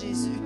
Jésus.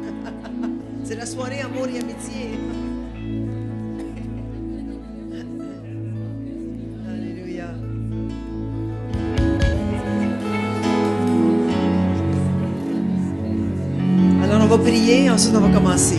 C'est la soirée amour et amitié. Alléluia. Alors on va prier, ensuite on va commencer.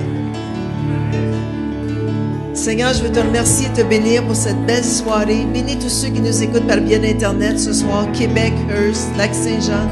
Seigneur, je veux te remercier et te bénir pour cette belle soirée. Bénis tous ceux qui nous écoutent par bien Internet ce soir, Québec, Hearst, Lac-Saint-Jean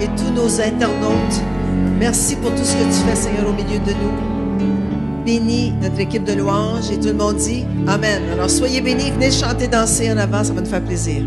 et tous nos internautes. Merci pour tout ce que tu fais, Seigneur, au milieu de nous. Bénis notre équipe de louanges et tout le monde dit Amen. Alors soyez bénis, venez chanter, danser en avant, ça va nous faire plaisir.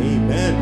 Amen.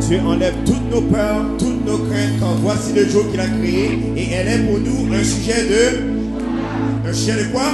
Dieu enlève toutes nos peurs, toutes nos craintes quand voici le jour qu'il a créé et elle est pour nous un sujet de... Un sujet de quoi?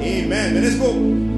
Amen. Let's go.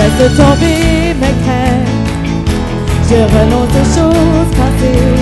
Laisse tomber mes craintes, je renonce aux choses passées.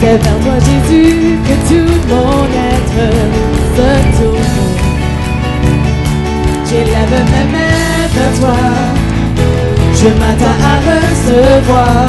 C'est vers toi Jésus que tout mon être se tourne. J'élève mes mains vers toi, je m'attends à recevoir.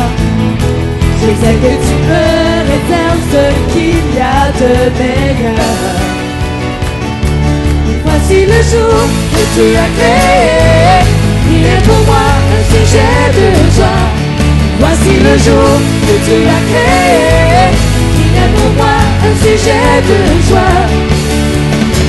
Je sais que tu me réserves ce qu'il y a de meilleur. Voici le jour que tu as créé. Il est pour moi un sujet de joie. Voici le jour que tu as créé. Il est pour moi un sujet de joie.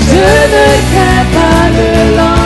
Je ne crains pas le lendemain.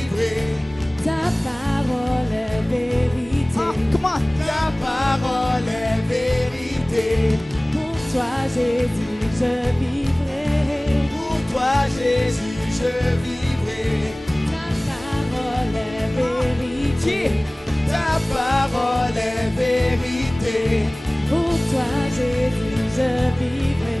Ta parole est vérité. Pour toi, Jésus, je vivrai.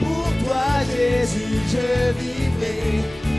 Pour toi, Jésus, je vivrai.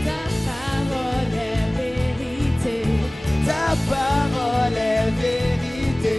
Ta parole est vérité. Ta parole est vérité.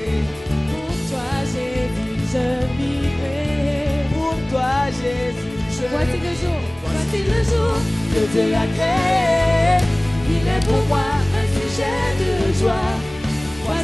Pour toi, Jésus, je vivrai. Pour toi, Jésus, je Voici le jour, voici le jour que Dieu a créé. Il est pour moi un sujet de joie.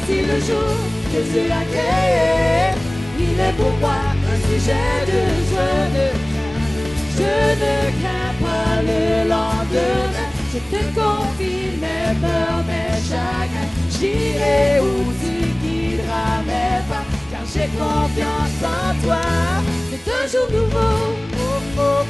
Voici le jour que Dieu a créé? Il est pour moi un sujet de joie de. Je ne crains pas le lendemain. Je te confie mes peurs, mes chagrins. J'irai où tu guideras mes pas, car j'ai confiance en toi. C'est un jour nouveau. Oh, oh,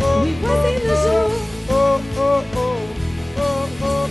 oh, oui, voici le jour. Oh, oh, oh, oh, oh,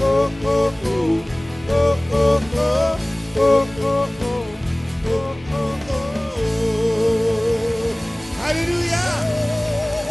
oh, oh, oh.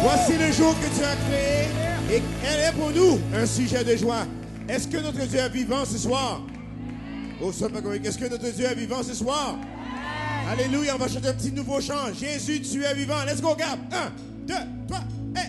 Voici le jour que tu as créé et elle est pour nous un sujet de joie. Est-ce que notre Dieu est vivant ce soir? Oh, Est-ce que notre Dieu est vivant ce soir? Alléluia, on va chanter un petit nouveau chant. Jésus, tu es vivant. Let's go, Gab. Un, deux, trois, hey.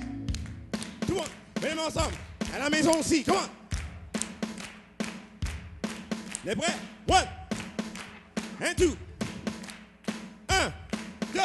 Tout le monde, venez ensemble. À la maison aussi, come on. Les prêts? One. Un, two. Un, deux.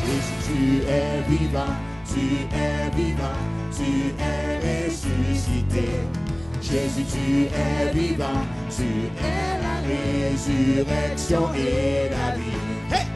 Jésus, tu es vivant, tu es vivant, tu es ressuscité. Jésus, tu es tu es la résurrection et la vie. Hey!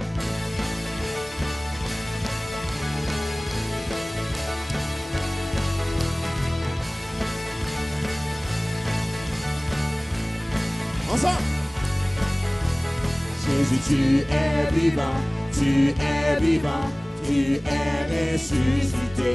Ensemble! Jésus, tu es vivant, tu es vivant, tu es ressuscité.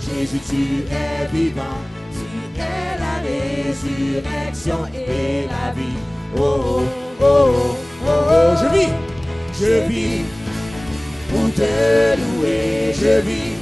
Jésus, tu es vivant, résurrection et la vie. Oh, oh, oh, oh, oh, je vis, je vis pour te louer, je vis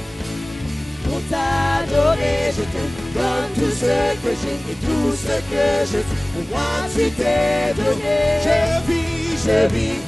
Pour t'adorer, je te donne tout ce que j'ai et tout ce que je suis. Pour moi, tu t'es donné. Je vis, je vis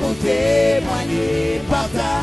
pour témoigner par ta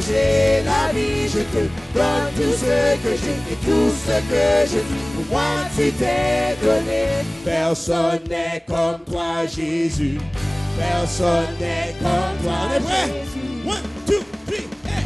j'ai la vie, je te donne tout ce que j'ai et tout ce que je suis. Pour moi, tu t'es donné. Personne n'est comme toi, Jésus. Personne n'est comme toi. On est prêt? One, two, three, hey!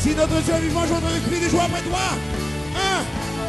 Si notre Dieu est vivant, j'entends un cri de joie après toi. Un,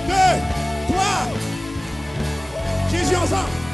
deux, trois. Jésus ensemble.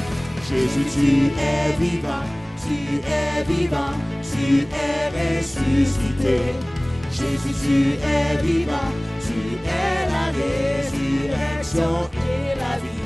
Jésus, tu es vivant, tu es vivant, tu es ressuscité. Jésus, tu es vivant, tu es la résurrection et la vie.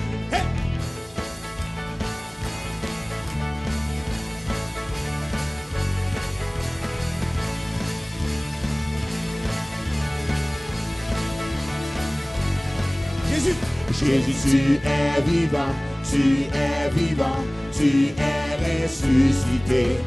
Jésus. Jésus, tu es vivant, tu es vivant, tu es ressuscité.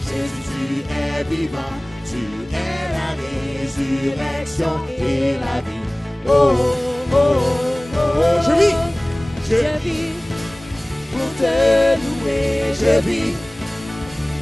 Jésus, tu es vivant, tu es la résurrection et la vie. Oh, oh, oh, oh, je vis, je Je vis pour te louer, je vis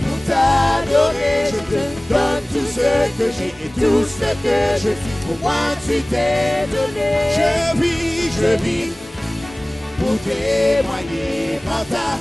pour t'adorer, je te donne tout ce que j'ai et tout ce que je suis. Pour moi, tu t'es donné. Je vis, je vis pour témoigner par ta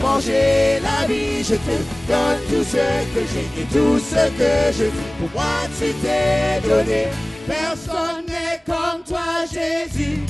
manger la vie, je te donne tout ce que j'ai et tout ce que je vis. Pour moi, tu t'es donné. Personne n'est comme toi, Jésus.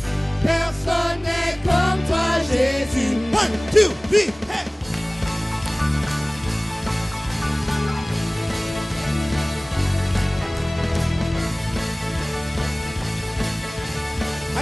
Personne n'est comme toi, Jésus. One, two!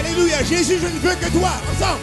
Alléluia. Jésus, je ne veux que toi. Ensemble.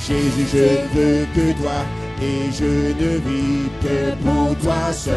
Jésus, je ne veux que toi. Et je ne vis que pour toi seul.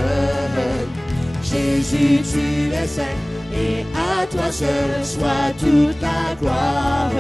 Jésus, tu es saint, et à toi seul soit toute la gloire.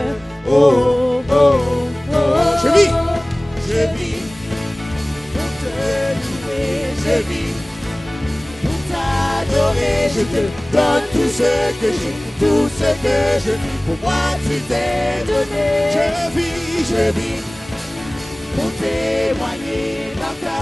Oh, oh, oh, oh. Je vis. je vis pour te louer, je vis je te donne tout ce que j'ai, tout ce que je vis. Pour moi, tu t'es donné. Je vis, je vis pour témoigner par ta.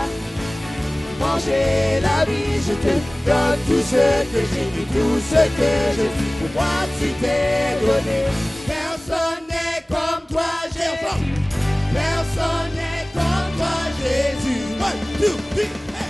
Manger la vie, je te donne tout ce que j'ai tout ce que je vis. Pour moi, tu t'es donné. Personne n'est comme toi, Jésus. Personne n'est comme toi, Jésus. One, two, three, hey.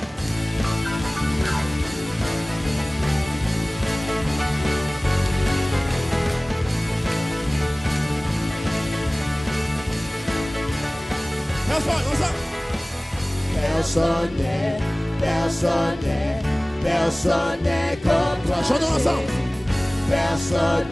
Personne n'est, personne n'est, personne comme toi. Chantons ensemble. Personne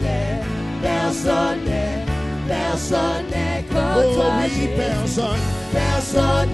personne n'est, personne comme Oh personne. Personne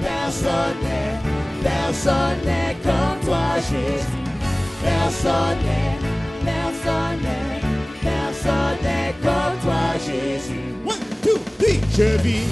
personne personne n'est toi, Jésus. Personne n'est, personne personne n'est comme toi, Jésus. One, two, three. Je vis,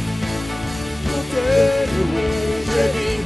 te louer, je vis.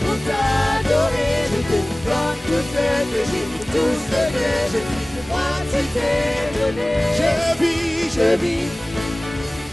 Pour t'adorer, je te donne tout ce que j'ai, tout ce que je vis. Moi, tu t'es donné. je vis, je vis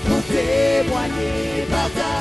pour témoigner par ta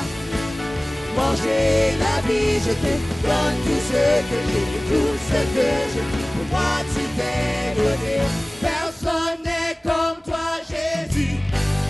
manger la vie. Je te donne tout ce que j'ai, tout ce que je vis. Pour moi, tu t'es donné. Personne n'est comme toi, Jésus.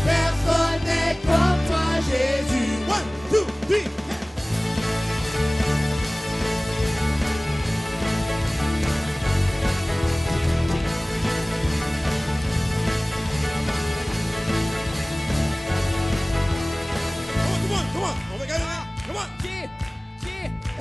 Personne n'est comme toi,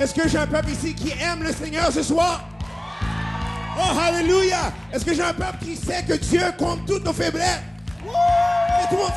Est-ce que j'ai un peuple ici qui aime le Seigneur ce soir? Oh, hallelujah! Est-ce que j'ai un peuple qui sait que Dieu compte toutes nos faiblesses? Et tout le monde.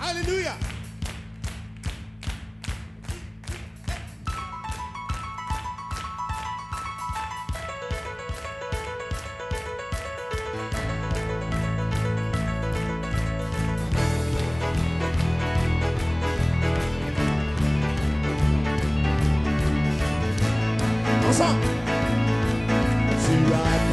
Alléluia.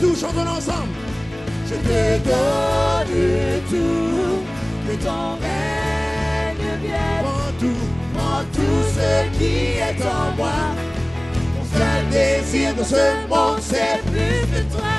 Tout, chantons ensemble. Je te donne tout, que ton règne vienne. Prends tout. Prends tout ce qui est en moi. Mon seul désir de ce monde, c'est plus de toi.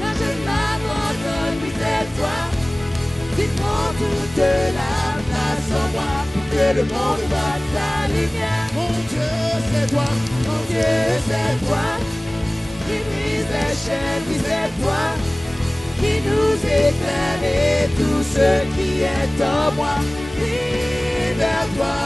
Quand je m'abandonne, oui, c'est toi. Tu prends toute la place en moi pour que le monde voit ta lumière. Mon Dieu, c'est toi. Mon Dieu, c'est toi chaînes, oui, c'est toi qui nous éclaire et tout ce qui est en moi crie vers toi.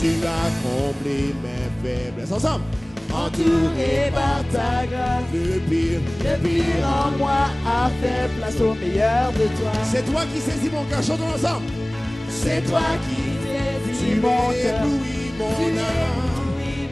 Tu as comblé mes faiblesses. Ensemble. Entouré par ta grâce, Le pire. le pire en moi a fait place au meilleur de toi. C'est toi qui saisis mon cœur. Chantons ensemble. C'est toi qui saisis Tu mon cœur, éblouis tu mon âme.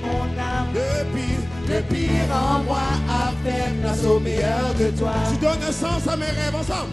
mon âme. Le pire. Le pire en moi a fait place au meilleur de toi. Tu donnes un sens à mes rêves. Ensemble.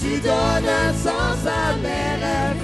Tu donnes un sens à mes rêves,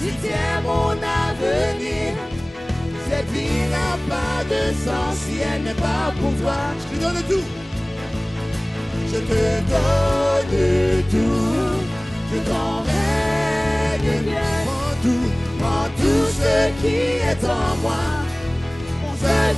tu tiens mon avenir. Cette vie n'a pas de sens si elle n'est pas pour toi. Je te donne tout. Je te donne tout, que ton règne vienne. Prends tout. Prends tout ce qui est en moi.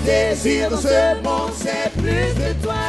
Désir dans ce monde, c'est plus de toi.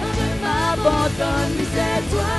Quand je m'abandonne, c'est toi.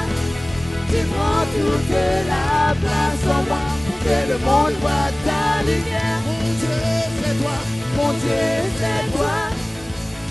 Tu prends toute la place en moi pour que le monde voit ta lumière. Mon Dieu, c'est toi. Mon Dieu, c'est toi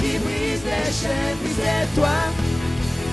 qui brise les chaînes, oui, c'est toi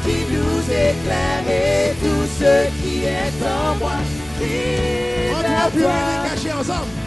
qui nous éclaire et tout ce qui est en moi. crie vers toi, plus rien caché ensemble.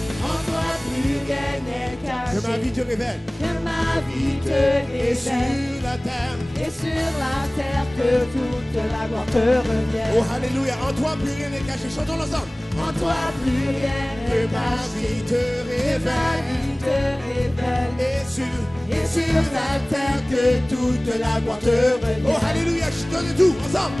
Que ma vie te révèle. Que ma vie te Et révèle. sur la terre. Et sur la terre, que toute la gloire te revienne. Oh, Alléluia. En toi, plus rien n'est caché. Chantons ensemble. En toi, plus rien Que n'est ma caché. vie te Que ma révèle. vie te révèle. Et sur, Et sur la terre, que toute la gloire te oh, revienne. Alléluia. Je te donne tout, ensemble.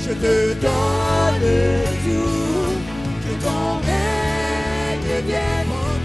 Je te donne tout, que ton règne vienne en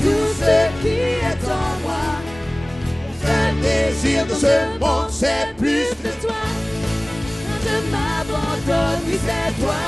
tout, ce qui est en moi. Mon seul désir de ce monde, c'est plus de toi. Je m'abandonne, oui, c'est toi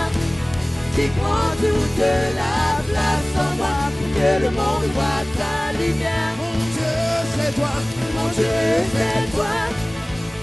qui prends toute la place en moi pour que le monde voit ta lumière. Mon Dieu, c'est toi. Mon Dieu, c'est toi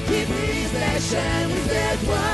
qui brise les chaînes, oui, c'est toi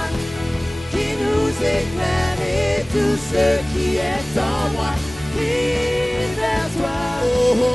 qui nous éclaire et tout ce qui est en moi crie vers toi. Oh, oh,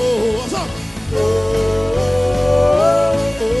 oh, ensemble. Oh, oh, oh,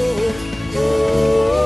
oh. Je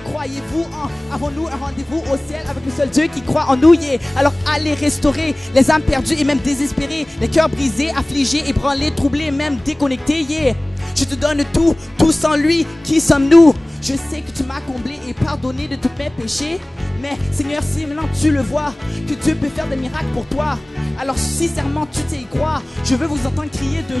croyez-vous en Avons-nous un rendez-vous au ciel avec le seul Dieu qui croit en nous? Yeah. Alors allez restaurer les âmes perdues et même désespérées, les cœurs brisés, affligés, ébranlés, troublés, même déconnectés. Yeah. Je te donne tout, tout sans lui, qui sommes-nous? Je sais que tu m'as comblé et pardonné de tous mes péchés. Mais Seigneur, si maintenant tu le vois, que Dieu peut faire des miracles pour toi, alors si serment tu t'y crois, je veux vous entendre crier de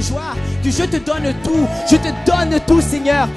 joie, que je te donne tout, je te donne tout Seigneur.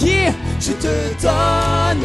Yeah, je te donne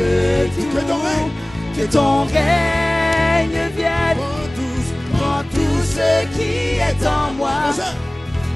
tout. Que ton règne. Que ton règne vienne. Prends tout ce qui est en moi.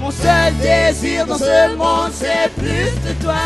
Mon seul désir dans ce monde, c'est plus de toi.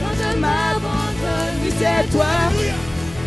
Quand je m'abandonne, oui, c'est toi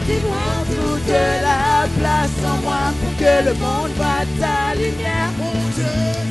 qui prends toute la place en moi pour que le monde voit ta lumière. Mon Dieu,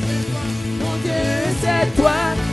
c'est toi. Mon Dieu, c'est toi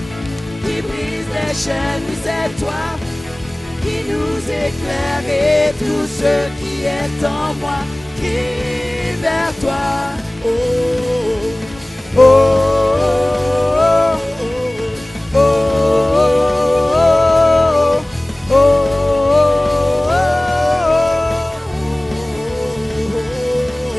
qui brise les chaînes, c'est toi qui nous éclaire et tout ce qui est en moi crie vers toi. Oh, Oh, oh,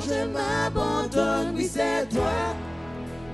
je m'abandonne, oui, c'est toi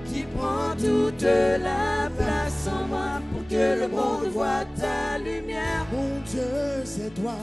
qui prends toute la place en moi pour que le monde voit ta lumière. Mon Dieu, c'est toi.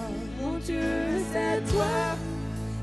Mon Dieu, c'est toi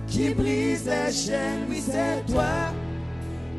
qui brise les chaînes, oui, c'est toi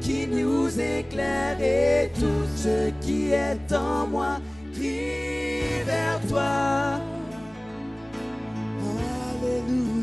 qui nous éclaire et tout ce qui est en moi crie vers toi. Alléluia.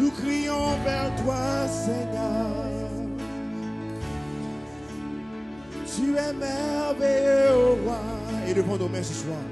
Nous crions vers toi, Seigneur. Tu es merveilleux, roi. Et devant nos mains ce soir.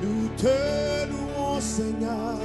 Nous te louons, Seigneur.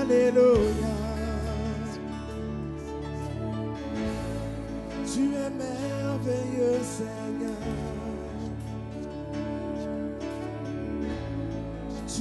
Alléluia. Tu es merveilleux, Seigneur.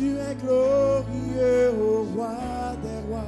Tu es glorieux, ô roi des rois.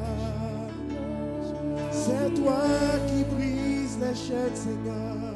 C'est toi qui brises les chaînes, Seigneur.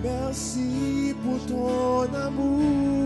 Merci pour ton amour.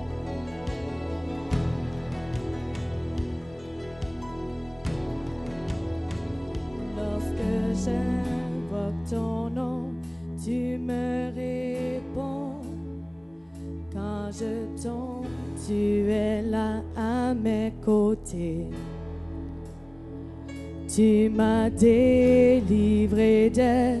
délivré des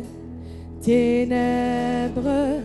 ténèbres.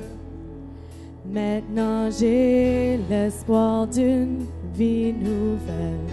Maintenant j'ai l'espoir d'une vie nouvelle,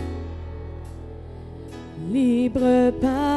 libre par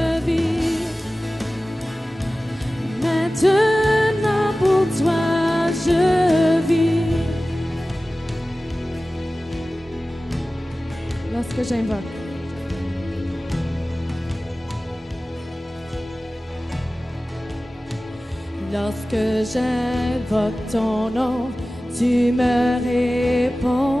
Lorsque j'invoque ton nom, tu me réponds.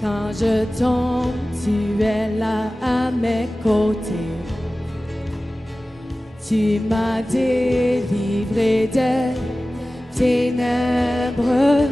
Quand je tombe, tu es là à mes côtés. Tu m'as délivré des ténèbres.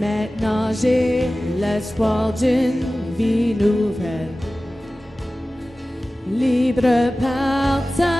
Maintenant j'ai l'espoir d'une vie nouvelle. Libre par ta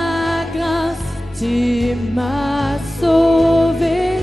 tu m'as sauvé,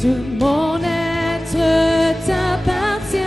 tout mon être t'appartient.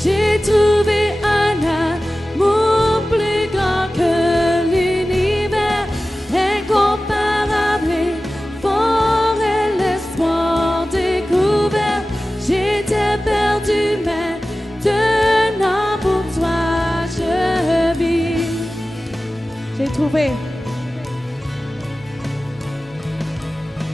J'ai trouvé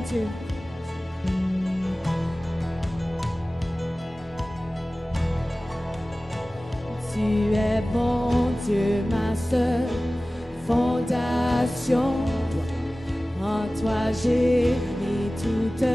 Dieu. Tu es bon Dieu, ma seule fondation. En toi j'ai mis toute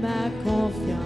ma confiance.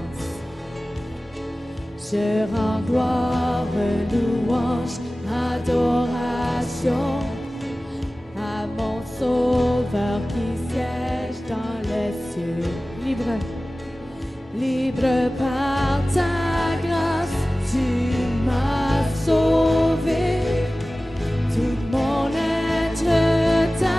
libre, libre par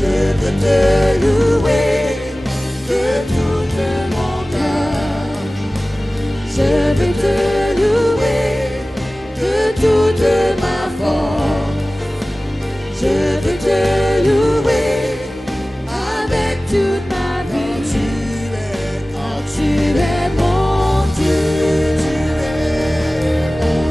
Je veux te louer de tout mon cœur. Je veux te louer de toute ma force. Je veux te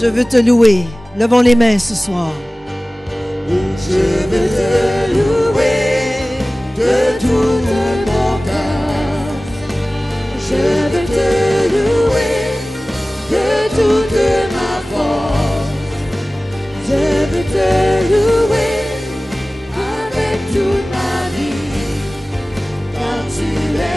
je veux te louer. Levons les mains ce soir.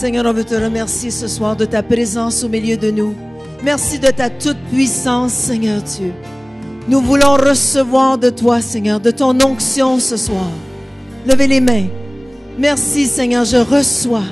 Seigneur, on veut te remercier ce soir de ta présence au milieu de nous. Merci de ta toute puissance, Seigneur Dieu. Nous voulons recevoir de toi, Seigneur, de ton onction ce soir. Levez les mains. Merci, Seigneur, je reçois.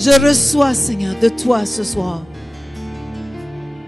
Je reçois, Seigneur, de toi ce soir.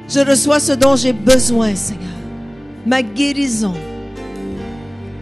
Je reçois ce dont j'ai besoin, Seigneur. Ma guérison.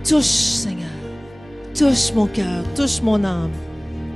Touche, Seigneur. Touche mon cœur, touche mon âme,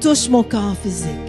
touche mon corps physique.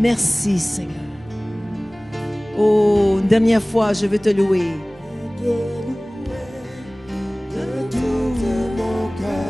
Merci, Seigneur. Oh, une dernière fois, je veux te louer.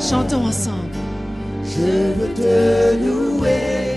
Chantons ensemble. Je veux te louer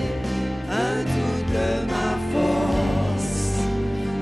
à toute ma force.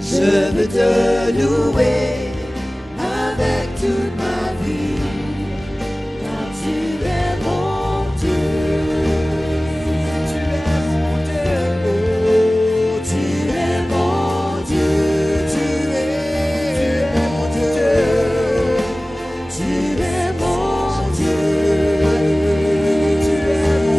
Je veux te louer avec toute ma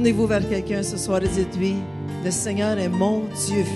Tournez-vous vers quelqu'un ce soir et dites-lui, le Seigneur est mon Dieu.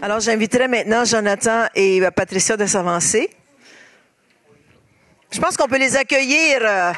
Alors j'inviterai maintenant Jonathan et euh, Patricia de s'avancer. Je pense qu'on peut les accueillir. euh.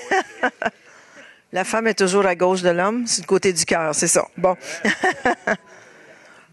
La femme est toujours à gauche de l'homme, c'est le côté du cœur, c'est ça. Bon.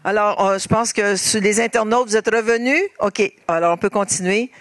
Alors, je pense que sur les internautes, vous êtes revenus? OK. Alors, on peut continuer.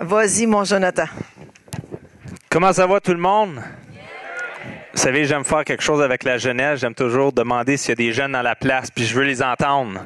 Vas-y, mon Jonathan. Comment ça va tout le monde? Vous savez, j'aime faire quelque chose avec la jeunesse. J'aime toujours demander s'il y a des jeunes dans la place, puis je veux les entendre.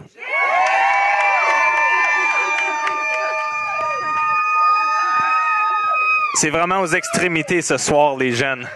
C'est vraiment aux extrémités ce soir, les jeunes.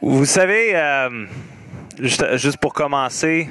Vous savez, euh, juste, pour commencer,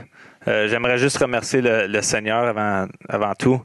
euh, j'aimerais juste remercier le, le Seigneur avant, avant tout.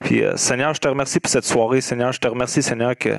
Puis, euh, Seigneur, je te remercie pour cette soirée. Seigneur, je te remercie, Seigneur, que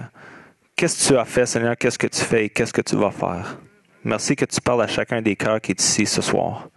qu'est-ce que tu as fait, Seigneur, qu'est-ce que tu fais et qu'est-ce que tu vas faire? Merci que tu parles à chacun des cœurs qui est ici ce soir.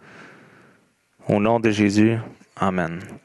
Au nom de Jésus, Amen.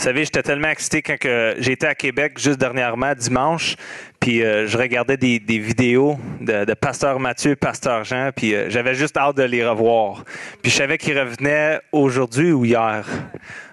Savez, j'étais tellement excité quand j'étais à Québec juste dernièrement, dimanche, puis euh, je regardais des, vidéos de, Pasteur Mathieu, Pasteur Jean, puis euh, j'avais juste hâte de les revoir. Puis je savais qu'ils revenaient aujourd'hui ou hier.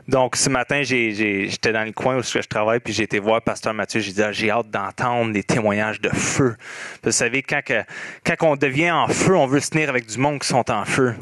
Donc ce matin, j'étais dans le coin où je travaille, puis j'ai été voir Pasteur Mathieu. J'ai dit, Ah, j'ai hâte d'entendre des témoignages de feu. Vous savez, quand on devient en feu, on veut se tenir avec du monde qui sont en feu.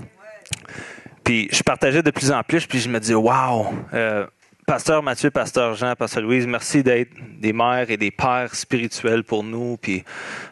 Puis je partageais de plus en plus, puis je me dis, wow, euh, Pasteur Mathieu, Pasteur Jean, Pasteur Louise, merci d'être des mères et des pères spirituels pour nous. Puis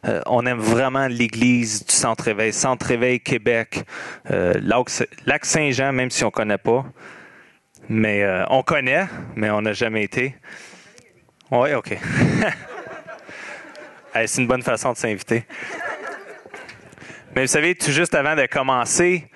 euh, on aime vraiment l'Église du Centre Réveil, Centre Réveil Québec, euh, Lac- Saint-Jean, même si on connaît pas. Mais euh, on connaît, mais on n'a jamais été. Oui, OK. C'est une bonne façon de s'inviter. Mais vous savez, tout juste avant de commencer,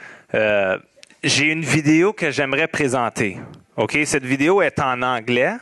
j'ai une vidéo que j'aimerais présenter. OK? Cette vidéo est en anglais,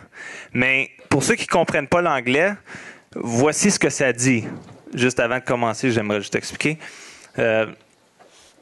mais pour ceux qui ne comprennent pas l'anglais, voici ce que ça dit. Juste avant de commencer, j'aimerais juste expliquer. Euh,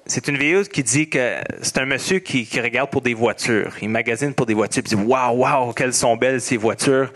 c'est une vidéo qui dit que c'est un monsieur qui, regarde pour des voitures. Il magasine pour des voitures. Il dit Waouh, waouh, quelles sont belles ces voitures.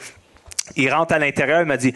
Il rentre à l'intérieur, il m'a dit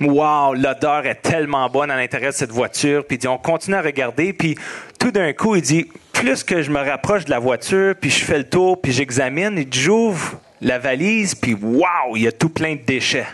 Waouh, l'odeur est tellement bonne à l'intérieur de cette voiture. Puis il dit On continue à regarder. Puis tout d'un coup, il dit Plus que je me rapproche de la voiture, puis je fais le tour, puis j'examine, dit J'ouvre la valise, puis waouh, il y a tout plein de déchets.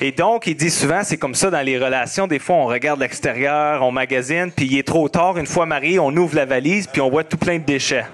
Et donc, il dit souvent, c'est comme ça dans les relations. Des fois, on regarde l'extérieur, on magasine, puis il est trop tard. Une fois marié, on ouvre la valise, puis on voit tout plein de déchets.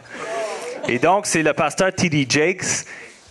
Et donc, c'est le pasteur T.D. Jakes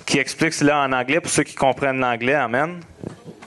qui explique cela en anglais pour ceux qui comprennent l'anglais. Amen.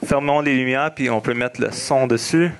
Fermons les lumières, puis on peut mettre le son dessus.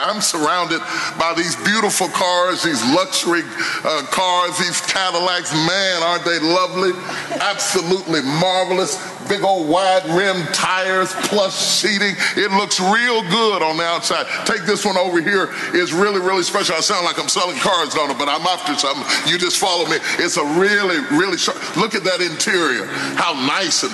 I'm surrounded by these beautiful cars, these luxury uh, cars, these Cadillacs. Man, aren't they lovely? Absolutely marvelous. Big old wide rim tires, plush seating. It looks real good on the outside. Take this one over here. It's really, really special. I sound like I'm selling cars on it, but I'm after something. You just follow me. It's a really, really sharp. Look at that interior. How nice and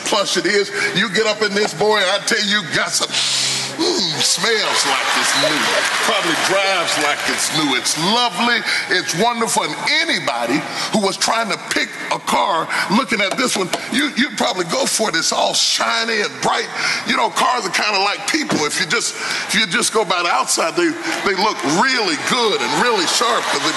plush it is. You get up in this boy, I tell you, got some. Mm, smells like it's new. Probably drives like it's new. It's lovely. It's wonderful. And anybody who was trying to pick a car looking at this one, you you probably go for it. It's all shiny and bright. You know, cars are kind of like people. If you just if you just go by the outside, they they look really good and really sharp because they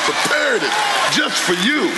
prepared it just for you,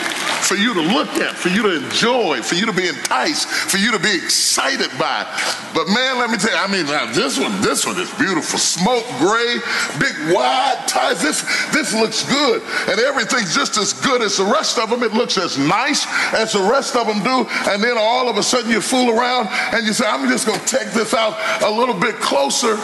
for you to look at, for you to enjoy, for you to be enticed, for you to be excited by. But man, let me tell you, I mean, this one, this one is beautiful. Smoke gray, big wide tires. This this looks good, and everything's just as good as the rest of them. It looks as nice as the rest of them do, and then all of a sudden you fool around and you say, "I'm just going to take this out a little bit closer."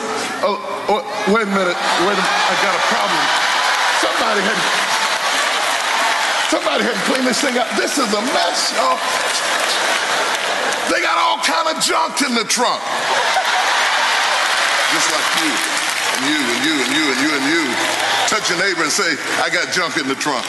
Uh, wait a minute, wait a minute, I got a problem. Somebody had somebody had cleaned this thing up. This is a mess, y'all. They got all kind of junk in the trunk. Just like you, and you, and you, and you, and you, and you. Touch your neighbor and say, I got junk in the trunk.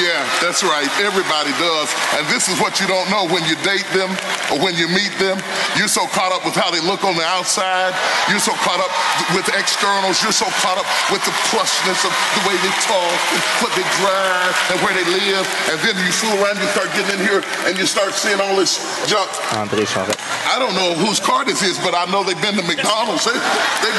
Yeah, that's right. Everybody does. And this is what you don't know when you date them or when you meet them. You're so caught up with how they look on the outside. You're so caught up with externals. You're so caught up with the plushness of the way they talk and what they drive and where they live. And then you fool around, you start getting in here and you start seeing all this junk. André Charette. I don't know whose car this is, but I know they've been to McDonald's. They, they've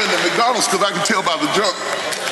been to McDonald's because I can tell by the junk.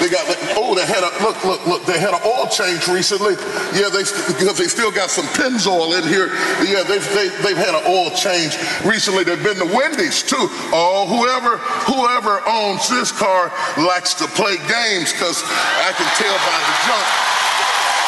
They got oh, they had a look, look, look. They had an oil change recently. Yeah, they because they still got some Pennzoil in here. Yeah, they've they, they've had an oil change recently. They've been to Wendy's too. Oh, whoever whoever owns this car likes to play games because I can tell by the junk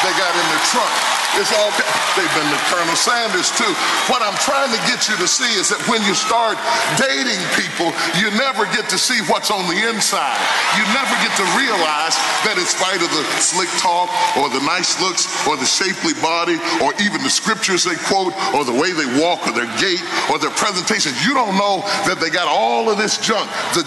they got in the trunk. It's all they've been to Colonel Sanders too. What I'm trying to get you to see is that when you start dating people, you never get to see what's on the inside. You never get to realize that in spite of the slick talk or the nice looks or the shapely body or even the scriptures they quote or the way they walk or their gait or their presentation, you don't know that they got all of this junk. The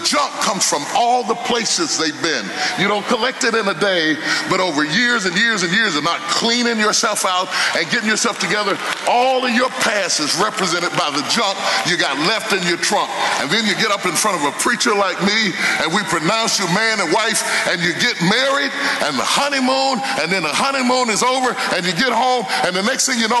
junk comes from all the places they've been. You don't collect it in a day, but over years and years and years, and not cleaning yourself out and getting yourself together, all of your past is represented by the junk you got left in your trunk. And then you get up in front of a preacher like me and we pronounce you man and wife and you get married and the honeymoon and then the honeymoon is over and you get home and the next thing you know,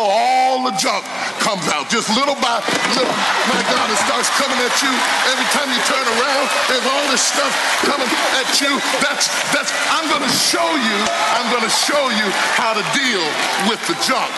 all the junk comes out. Just little by little, my God, it starts coming at you. Every time you turn around, there's all this stuff coming at you. That's, that's, I'm going to show you, I'm going to show you how to deal with the junk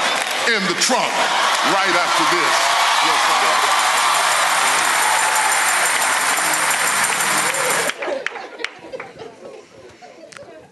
in the trunk right after this.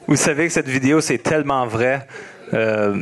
Vous savez que cette vidéo, c'est tellement vrai. Euh,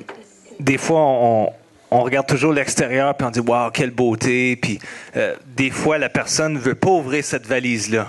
des fois, on, on regarde toujours l'extérieur puis on dit Waouh, quelle beauté. Puis euh, des fois, la personne ne veut pas ouvrir cette valise-là.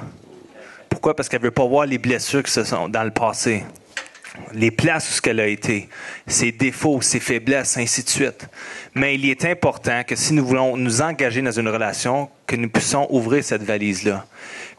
Pourquoi? Parce qu'elle ne veut pas voir les blessures qui se sont dans le passé, les places où ce qu'elle a été, ses défauts, ses faiblesses, ainsi de suite. Mais il est important que si nous voulons nous engager dans une relation, que nous puissions ouvrir cette valise-là.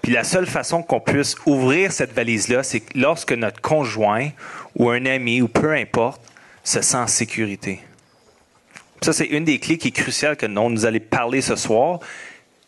Puis la seule façon qu'on puisse ouvrir cette valise-là, c'est lorsque notre conjoint ou un ami ou peu importe se sent en sécurité. Ça, c'est une des clés qui est cruciale que nous, allons parler ce soir.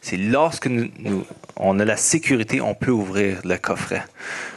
C'est lorsque nous, nous- on a la sécurité, on peut ouvrir le coffret.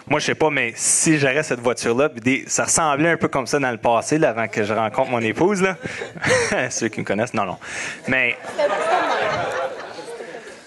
Moi, je sais pas, mais si j'aurais cette voiture-là, ça ressemblait un peu comme ça dans le passé, avant que je rencontre mon épouse. Ceux qui me connaissent, non, non. Mais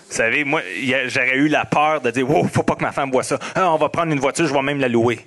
vous savez, moi, j'aurais eu la peur de dire, wow, faut pas que ma femme voit ça. Ah, on va prendre une voiture, je vais même la louer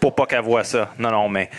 pour pas qu'elle voit ça. Non, non, mais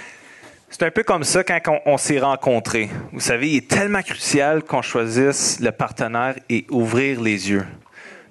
c'est un peu comme ça quand on, on s'est rencontrés. Vous savez, il est tellement crucial qu'on choisisse le partenaire et ouvrir les yeux.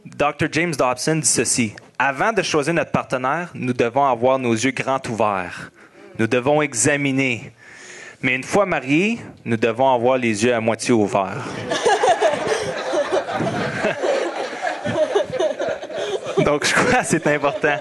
Dr. James Dobson dit ceci. Avant de choisir notre partenaire, nous devons avoir nos yeux grands ouverts. Nous devons examiner. Mais une fois mariés, nous devons avoir les yeux à moitié ouverts. Donc, je crois que c'est important.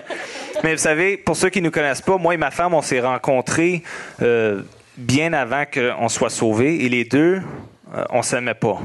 Mais vous savez, pour ceux qui ne nous connaissent pas, moi et ma femme, on s'est rencontrés euh, bien avant qu'on soit sauvés. Et les deux, euh, on ne s'aimait pas.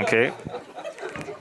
OK?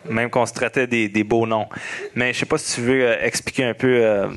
Même qu'on se traitait des, des beaux noms. Mais je ne sais pas si tu veux euh, expliquer un peu euh,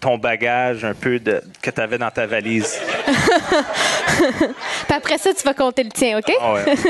ton bagage, un peu de, que tu avais dans ta valise. Puis après ça, tu vas compter le tien, OK? Ouais.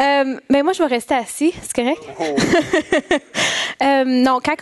Euh, mais moi, je vais rester assis, c'est correct? Euh, non, quand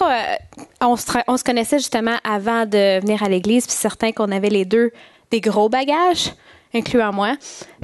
on, on se, on se connaissait justement avant de venir à l'église, puis certain qu'on avait les deux des gros bagages, incluant moi.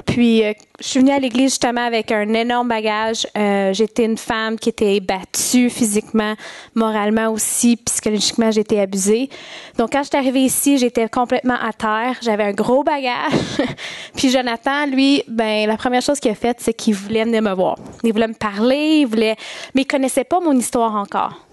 Puis euh, je suis venue à l'église justement avec un énorme bagage. Euh, j'étais une femme qui était battue physiquement, moralement aussi, psychologiquement, j'étais abusée. Donc quand je suis arrivée ici, j'étais complètement à terre. J'avais un gros bagage. Puis Jonathan, lui, ben la première chose qu'il a faite, c'est qu'il voulait venir me voir. Il voulait me parler, il voulait, mais il connaissait pas mon histoire encore.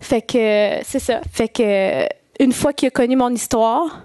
Fait que c'est ça. Fait que une fois qu'il a connu mon histoire,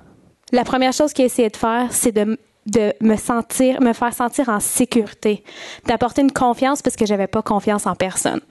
la première chose qu'il a essayé de faire, c'est de, de me sentir, me faire sentir en sécurité, d'apporter une confiance parce que j'avais pas confiance en personne.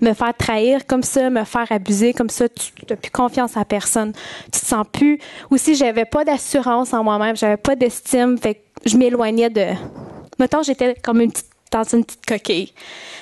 Me faire trahir comme ça, me faire abuser comme ça, tu n'as plus confiance en personne. Tu te sens plus. Aussi, j'avais pas d'assurance en moi-même, j'avais pas d'estime, fait que je m'éloignais de. Mettons, j'étais comme une petite dans une petite coquille.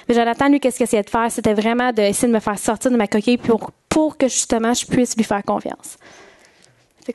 Mais Jonathan, lui, qu'est-ce qu'il essayait de faire? C'était vraiment d'essayer de me faire sortir de ma coquille pour, pour que justement je puisse lui faire confiance.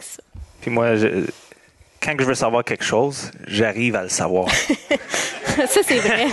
Ça. Puis moi, je- quand je veux savoir quelque chose, j'arrive à le savoir. ça, c'est vrai.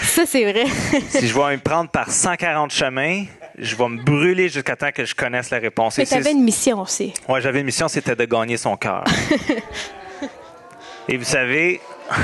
ça, c'est vrai. si je vais me prendre par 140 chemins, je vais me brûler jusqu'à temps que je connaisse la réponse. Mais tu avais une mission aussi. Ouais, j'avais une mission, c'était de gagner son cœur. Et vous savez,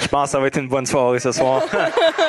je pense que ça va être une bonne soirée ce soir.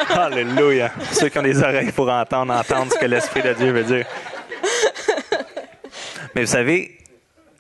Alléluia. Ceux qui ont des oreilles pour entendre, entendre ce que l'Esprit de Dieu veut dire. Mais vous savez,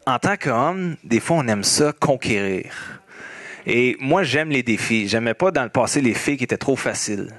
en tant qu'homme, des fois, on aime ça conquérir. Et moi, j'aime les défis. J'aimais pas dans le passé les filles qui étaient trop faciles.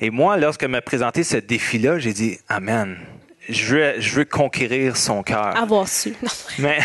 Et moi, lorsque m'a présenté ce défi-là, j'ai dit, Amen. Je veux, je veux conquérir son cœur. Avoir su. Non. Mais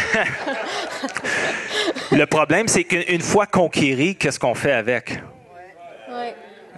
le problème, c'est qu'une fois conquéri, qu'est-ce qu'on fait avec?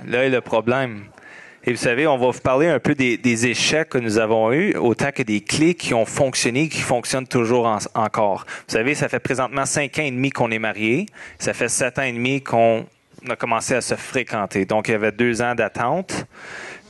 Là est le problème. Et vous savez, on va vous parler un peu des, des échecs que nous avons eus, autant que des clés qui ont fonctionné, qui fonctionnent toujours en- encore. Vous savez, ça fait présentement cinq ans et demi qu'on est mariés. Ça fait sept ans et demi qu'on a commencé à se fréquenter. Donc, il y avait deux ans d'attente.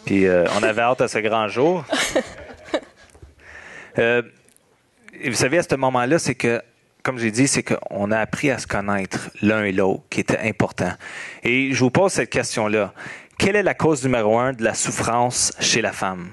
Puis, euh, on avait hâte à ce grand jour. Euh, et vous savez, à ce moment-là, c'est que comme j'ai dit, c'est qu'on a appris à se connaître l'un et l'autre, qui était important. Et je vous pose cette question-là. Quelle est la cause numéro un de la souffrance chez la femme?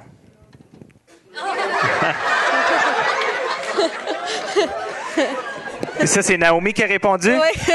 Et ça, c'est Naomi qui a répondu? Oui.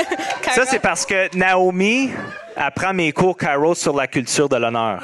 Ça, c'est parce que Naomi apprend mes cours Caro sur la culture de l'honneur.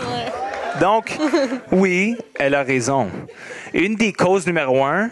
Donc, oui, elle a raison. Une des causes numéro un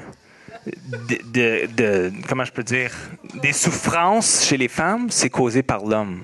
de, de- de- comment je peux dire, des souffrances chez les femmes, c'est causé par l'homme.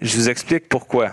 Je vous explique pourquoi.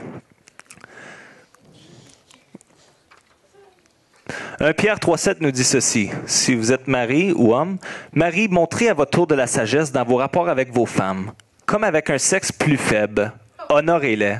1 Pierre 3,7 nous dit ceci. Si vous êtes mari ou homme, mari, montrez à votre tour de la sagesse dans vos rapports avec vos femmes, comme avec un sexe plus faible. Honorez-les,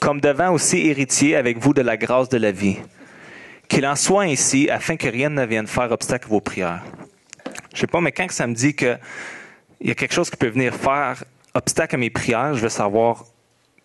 comme devant aussi héritier avec vous de la grâce de la vie. Qu'il en soit ainsi, afin que rien ne vienne faire obstacle à vos prières. Je sais pas, mais quand ça me dit que il y a quelque chose qui peut venir faire obstacle à mes prières, je veux savoir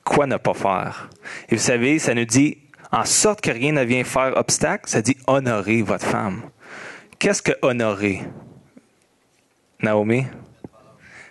quoi ne pas faire. Et vous savez, ça nous dit en sorte que rien ne vienne faire obstacle, ça dit honorer votre femme. Qu'est-ce que honorer? Naomi?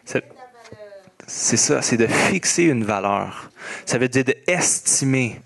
C'est- ça, c'est de fixer une valeur. Ça veut dire d'estimer,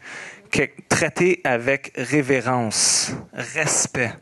que- traiter avec révérence, respect.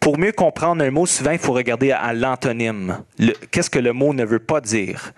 Pour mieux comprendre un mot, souvent, il faut regarder à, à l'antonyme. Qu'est-ce que le mot ne veut pas dire?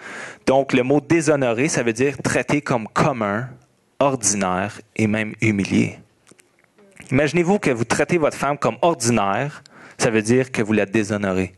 Donc, le mot déshonorer, ça veut dire traiter comme commun, ordinaire et même humilié. Imaginez-vous que vous traitez votre femme comme ordinaire, ça veut dire que vous la déshonorez.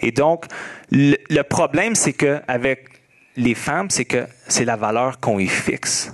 Et donc, le, problème, c'est que avec les femmes, c'est que c'est la valeur qu'on y fixe.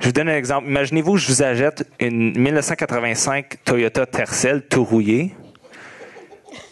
Je vous donne un exemple. Imaginez-vous, je vous achète une 1985 Toyota Tercel tout rouillé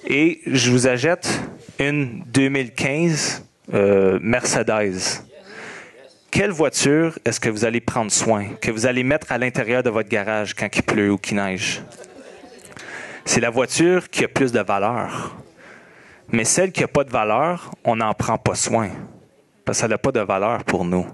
et je vous achète une 2015 euh, Mercedes. Quelle voiture est-ce que vous allez prendre soin, que vous allez mettre à l'intérieur de votre garage quand il pleut ou qu'il neige? C'est la voiture qui a plus de valeur. Mais celle qui n'a pas de valeur, on n'en prend pas soin. Parce qu'elle n'a pas de valeur pour nous.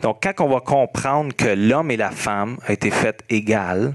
Donc, quand on va comprendre que l'homme et la femme ont été faits égales,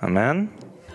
Amen.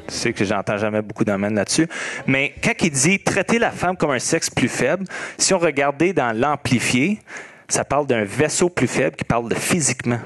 Je sais que j'entends jamais beaucoup d'amen là-dessus. Mais quand il dit traiter la femme comme un sexe plus faible, si on regardait dans l'amplifié, ça parle d'un vaisseau plus faible qui parle de physiquement.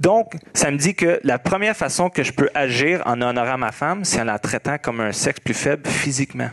Donc, ça me dit que la première façon que je peux agir en honorant ma femme, c'est en la traitant comme un sexe plus faible physiquement.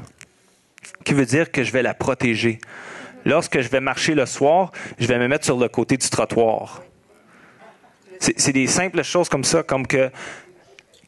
Qui veut dire que je vais la protéger. Lorsque je vais marcher le soir, je vais me mettre sur le côté du trottoir. C'est des simples choses comme ça, comme que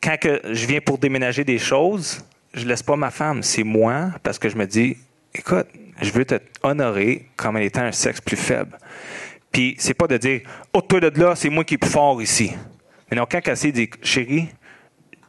quand que je viens pour déménager des choses, je laisse pas ma femme, c'est moi, parce que je me dis, écoute, je veux te honorer comme étant un sexe plus faible. Puis c'est pas de dire, oh toi de là, c'est moi qui est plus fort ici. Mais non, quand Cassie dit, chérie,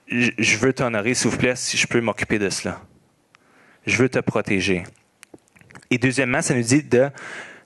je veux t'honorer, s'il vous plaît, si je peux m'occuper de cela. Je veux te protéger. Et deuxièmement, ça nous dit de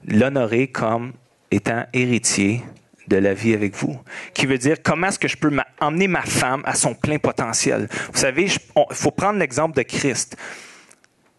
l'honorer comme étant héritier de la vie avec vous. Qui veut dire comment est-ce que je peux emmener ma femme à son plein potentiel. Vous savez, il faut prendre l'exemple de Christ.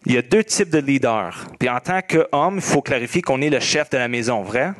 Il y a deux types de leaders. Puis en tant qu'homme, il faut clarifier qu'on est le chef de la maison, vrai?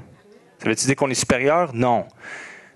Ça veut dire qu'on est supérieur? Non.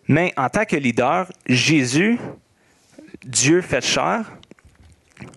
Mais en tant que leader, Jésus, Dieu fait chair,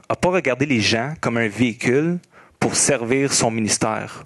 n'a pas regardé les gens comme un véhicule pour servir son ministère,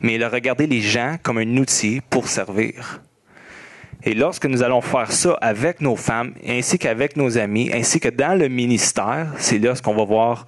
mais il a regardé les gens comme un outil pour servir. Et lorsque nous allons faire ça avec nos femmes, ainsi qu'avec nos amis, ainsi que dans le ministère, c'est là ce qu'on va voir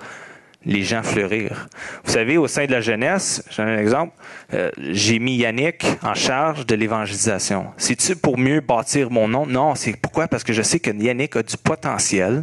les gens fleurir. Vous savez, au sein de la jeunesse, j'ai un exemple, euh, j'ai mis Yannick en charge de l'évangélisation. C'est-tu pour mieux bâtir mon nom? Non, c'est pourquoi? Parce que je sais que Yannick a du potentiel.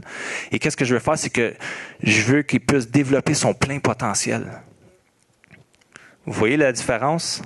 Et qu'est-ce que je veux faire? C'est que je veux qu'il puisse développer son plein potentiel. Vous voyez la différence?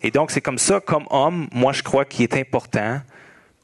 Et donc, c'est comme ça, comme homme, moi, je crois qu'il est important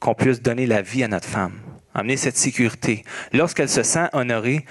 qu'on puisse donner la vie à notre femme, amener cette sécurité. Lorsqu'elle se sent honorée,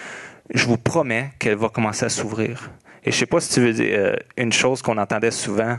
je vous promets qu'elle va commencer à s'ouvrir. Et je sais pas si tu veux dire euh, une chose qu'on entendait souvent,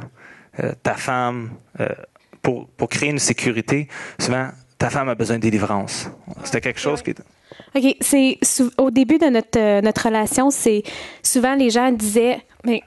euh, ta femme, euh, pour, pour créer une sécurité, souvent, ta femme a besoin de délivrance. C'était quelque chose qui. OK, c'est au début de notre, notre relation, c'est souvent les gens disaient mais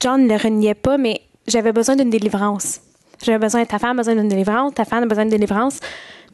John ne le reniait pas, mais j'avais besoin d'une délivrance. J'avais besoin, ta femme a besoin d'une délivrance, ta femme a besoin d'une délivrance.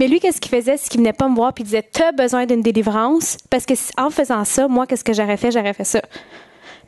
Mais lui, qu'est-ce qu'il faisait? C'est qu'il venait pas me voir puis il disait T'as besoin d'une délivrance? Parce que en faisant ça, moi, qu'est-ce que j'aurais fait? J'aurais fait ça.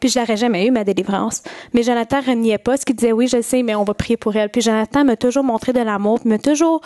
puis je l'aurais jamais eu, ma délivrance. Mais Jonathan reniait pas ce qu'il disait, oui, je sais, mais on va prier pour elle. Puis Jonathan m'a toujours montré de l'amour, m'a toujours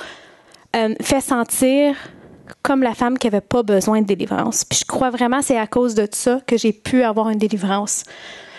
euh, fait sentir comme la femme qui avait pas besoin de délivrance. Puis je crois vraiment c'est à cause de ça que j'ai pu avoir une délivrance.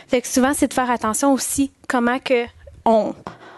Fait que souvent, c'est de faire attention aussi comment que on,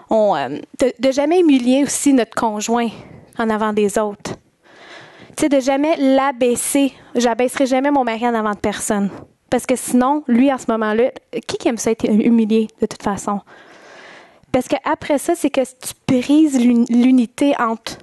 on euh, de, de jamais humilier aussi notre conjoint en avant des autres. Tu sais, de jamais l'abaisser. J'abaisserai jamais mon mari en avant de personne. Parce que sinon, lui, à ce moment-là, qui aime ça être humilié de toute façon? Parce qu'après ça, c'est que tu brises l'uni- l'unité entre,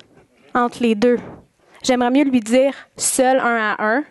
les deux. J'aimerais mieux lui dire seul un à un,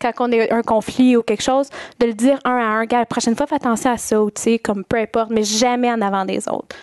quand on a un conflit ou quelque chose, de le dire un à un. Gars, la prochaine fois, fais attention à ça, comme peu importe, mais jamais en avant des autres.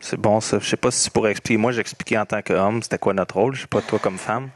C'est bon, ça. Je sais pas si tu pourrais expliquer. Moi, j'expliquais en tant qu'homme, c'était quoi notre rôle? Je sais pas toi comme femme.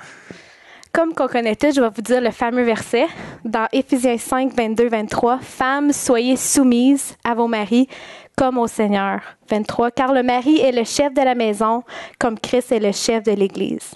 Comme qu'on connaît tous, je vais vous dire le fameux verset dans Éphésiens 5, 22, 23. Femmes, soyez soumises à vos maris comme au Seigneur. 23. Car le mari est le chef de la maison, comme Christ est le chef de l'Église.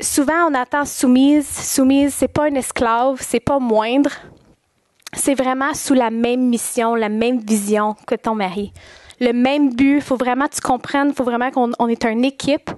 Souvent, on entend soumise. Soumise, c'est pas un esclave, c'est pas moindre. C'est vraiment sous la même mission, la même vision que ton mari. Le même but, faut vraiment que tu comprennes, faut vraiment qu'on on est une équipe.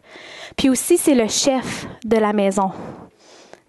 Puis aussi, c'est le chef de la maison.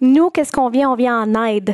Nous, qu'est-ce qu'on vient? On vient en aide.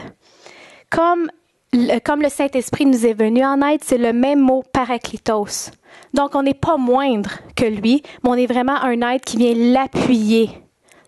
Comme le, comme le Saint-Esprit nous est venu en aide, c'est le même mot parakletos. Donc, on n'est pas moindre que lui, mais on est vraiment un aide qui vient l'appuyer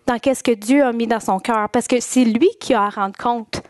dans qu'est-ce que Dieu a mis dans son cœur. Parce que c'est lui qui a à rendre compte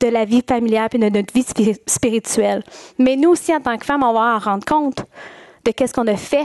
de la vie familiale et de notre vie spiri- spirituelle. Mais nous aussi, en tant que femmes, on va en rendre compte de qu'est-ce qu'on a fait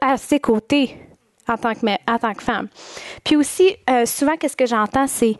à ses côtés en tant que, en tant que femme. Puis aussi, euh, souvent, qu'est-ce que j'entends, c'est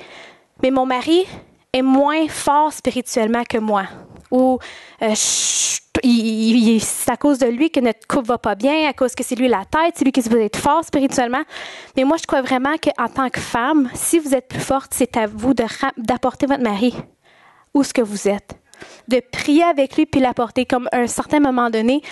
mais mon mari est moins fort spirituellement que moi. Ou euh, c'est à cause de lui que notre couple va pas bien, à cause que c'est lui la tête, c'est lui qui doit être fort spirituellement. Mais moi, je crois vraiment qu'en tant que femme, si vous êtes plus forte, c'est à vous d'apporter votre mari où ce que vous êtes. De prier avec lui puis l'apporter. Comme à un certain moment donné,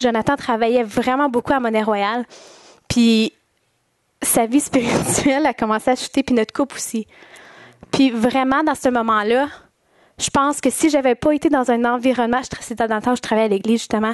Jonathan travaillait vraiment beaucoup à Monnaie Royale. Puis sa vie spirituelle a commencé à chuter, puis notre couple aussi. Puis vraiment, dans ce moment-là, je pense que si j'avais pas été dans un environnement, c'était dans le temps où je travaillais à l'église, justement,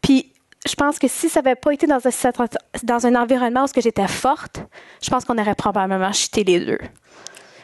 puis je pense que si ça n'avait pas été dans un, dans un environnement où j'étais forte, je pense qu'on aurait probablement chuté les deux.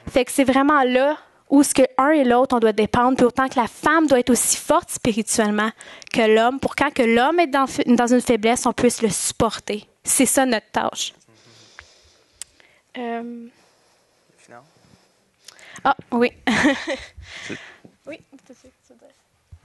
Fait que c'est vraiment là où ce que un et l'autre, on doit dépendre, puis autant que la femme doit être aussi forte spirituellement que l'homme, pour quand que l'homme est dans, dans une faiblesse, on puisse le supporter. C'est ça notre tâche. Euh, Ah, oui. oui, c'est ça que tu dis.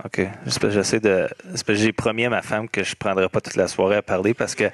OK. J'essaie de. J'ai promis à ma femme que je ne prendrais pas toute la soirée à parler parce que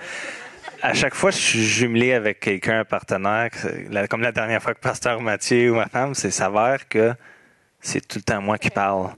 à chaque fois que je suis jumelé avec quelqu'un, un partenaire, comme la dernière fois que Pasteur Mathieu ou ma femme, c'est s'avère que c'est tout le temps moi qui parle.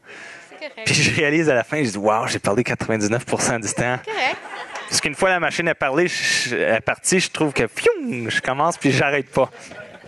Puis je réalise à la fin, je dis Waouh, j'ai parlé 99% du temps. Parce qu'une fois la machine parlée, je- elle est partie, je trouve que fium, je commence puis j'arrête pas.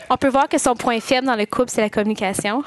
On peut voir que son point faible dans le couple, c'est la communication.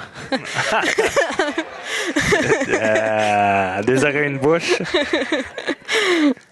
Euh, deux oreilles, une bouche.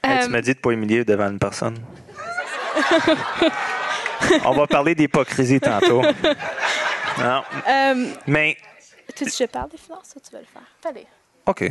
Hey, Euh, tu m'as dit de pas humilier devant une personne. On va parler d'hypocrisie tantôt. Non. Euh, Mais, tu dis, je parle des finances ou tu veux le faire? Allez. OK.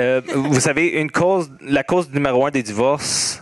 Euh, vous savez, une cause, la cause numéro un des divorces,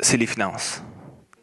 c'est les finances.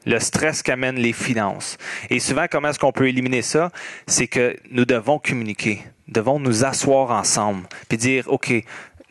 Le stress qu'amènent les finances. Et souvent, comment est-ce qu'on peut éliminer ça? C'est que nous devons communiquer. Devons nous asseoir ensemble. Puis dire, OK,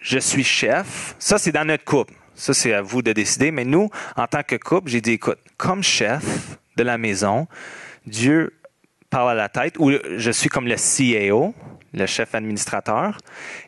je suis chef. Ça, c'est dans notre couple. Ça, c'est à vous de décider. Mais nous, en tant que couple, j'ai dit, écoute, comme chef de la maison, Dieu parle à la tête, ou je suis comme le CAO, le chef administrateur,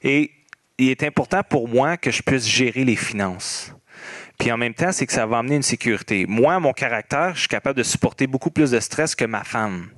et il est important pour moi que je puisse gérer les finances. Puis en même temps, c'est que ça va amener une sécurité. Moi, mon caractère, je suis capable de supporter beaucoup plus de stress que ma femme.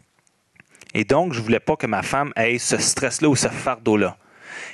Et donc, je voulais pas que ma femme ait ce stress-là ou ce fardeau-là.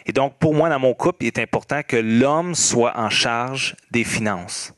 Et donc, pour moi, dans mon couple, il est important que l'homme soit en charge des finances.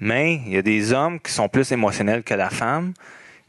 Mais il y a des hommes qui sont plus émotionnels que la femme.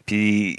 Puis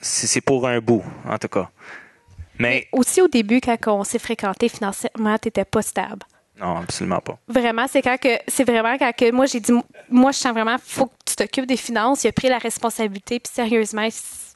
c'est pour un bout, en tout cas. Mais Mais aussi au début, quand on s'est fréquenté financièrement, tu n'étais pas stable. Non, absolument pas. Vraiment, c'est quand que c'est vraiment quand que moi j'ai dit moi je sens vraiment faut que tu t'occupes des finances, il a pris la responsabilité puis sérieusement s-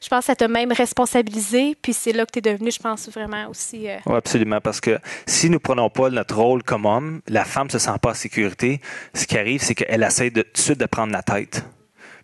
je pense que ça t'a même responsabilisé, puis c'est là que tu es devenu, je pense, vraiment aussi. euh, Oui, absolument. Parce que si nous prenons pas notre rôle comme homme, la femme se sent pas en sécurité. Ce qui arrive, c'est qu'elle essaie de, tout de suite de prendre la tête.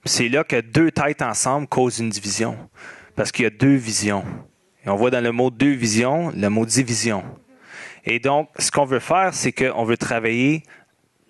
C'est là que deux têtes ensemble causent une division. Parce qu'il y a deux visions. Et on voit dans le mot deux visions, le mot division. Et donc, ce qu'on veut faire, c'est qu'on veut travailler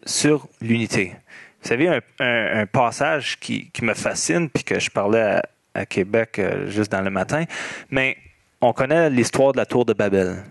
sur l'unité. Vous savez, un, passage qui, me fascine, puis que je parlais à, Québec euh, juste dans le matin, mais on connaît l'histoire de la tour de Babel.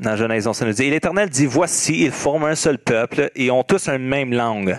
Dans Genèse 11, ça nous dit, et l'Éternel dit, voici, ils forment un seul peuple et ont tous une même langue.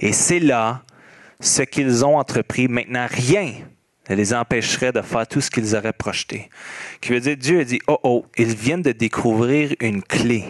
Et c'est là ce qu'ils ont entrepris. Maintenant, rien ne les empêcherait de faire tout ce qu'ils auraient projeté. Qui veut dire, Dieu a dit, oh oh, ils viennent de découvrir une clé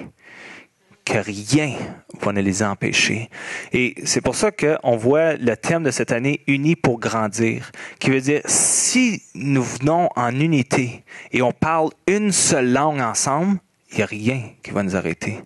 que rien va ne les empêcher. Et c'est pour ça qu'on voit le thème de cette année Unis pour grandir, qui veut dire si nous venons en unité et on parle une seule langue ensemble, il n'y a rien qui va nous arrêter.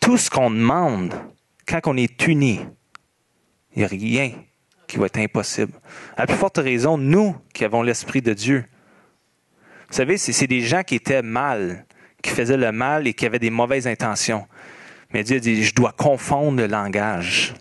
Tout ce qu'on demande quand on est unis, il n'y a rien qui va être impossible. À plus forte raison, nous qui avons l'Esprit de Dieu. Vous savez, c'est des gens qui étaient mal, qui faisaient le mal et qui avaient des mauvaises intentions. Mais Dieu dit, je dois confondre le langage.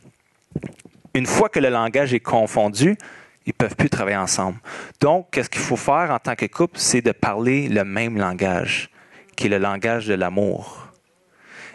Une fois que le langage est confondu, ils ne peuvent plus travailler ensemble. Donc, qu'est-ce qu'il faut faire en tant que couple? C'est de parler le même langage, qui est le langage de l'amour.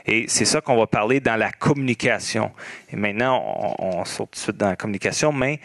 Et c'est ça qu'on va parler dans la communication. Et maintenant, on, saute tout de suite dans la communication, mais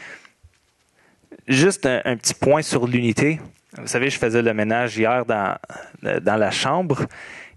juste un, petit point sur l'unité. Vous savez, je faisais le ménage hier dans, dans la chambre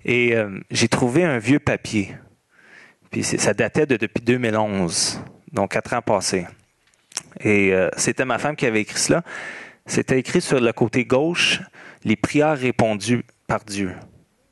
et euh, j'ai trouvé un vieux papier. Puis ça datait de depuis 2011, donc quatre ans passés. Et euh, c'était ma femme qui avait écrit cela. C'était écrit sur le côté gauche, les prières répondues par Dieu.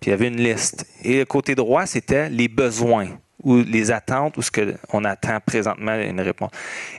Puis il y avait une liste. Et le côté droit, c'était les besoins ou les attentes ou ce qu'on attend présentement une réponse.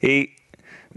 Et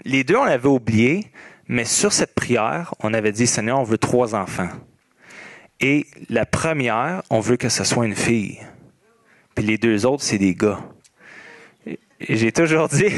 les deux, on l'avait oublié, mais sur cette prière, on avait dit, Seigneur, on veut trois enfants. Et la première, on veut que ce soit une fille. Puis les deux autres, c'est des gars. J'ai toujours dit.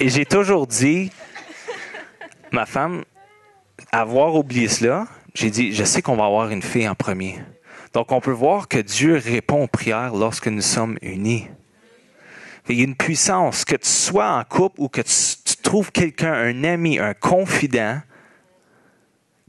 Et j'ai toujours dit, ma femme, avoir oublié cela, j'ai dit, je sais qu'on va avoir une fille en premier. Donc, on peut voir que Dieu répond aux prières lorsque nous sommes unis. Il y a une puissance, que tu sois en couple ou que tu, trouves quelqu'un, un ami, un confident,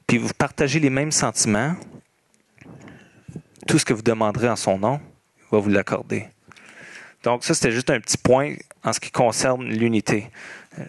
puis vous partagez les mêmes sentiments, tout ce que vous demanderez en son nom, il va vous l'accorder. Donc, ça, c'était juste un petit point en ce qui concerne l'unité. Euh,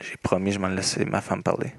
J'ai promis, je m'en laissais ma femme parler.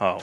Ah.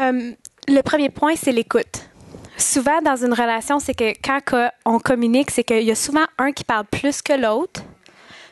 Euh, le premier point, c'est l'écoute. Souvent, dans une relation, c'est que quand on communique, c'est qu'il y a souvent un qui parle plus que l'autre,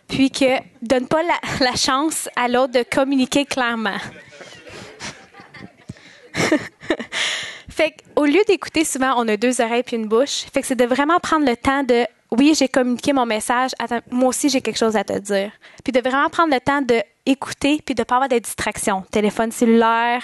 puis que donne pas la, la chance à l'autre de communiquer clairement. fait qu'au lieu d'écouter, souvent, on a deux oreilles puis une bouche. Fait que c'est de vraiment prendre le temps de oui, j'ai communiqué mon message. Attends, moi aussi, j'ai quelque chose à te dire. Puis de vraiment prendre le temps de écouter puis de pas avoir de distractions. Téléphone cellulaire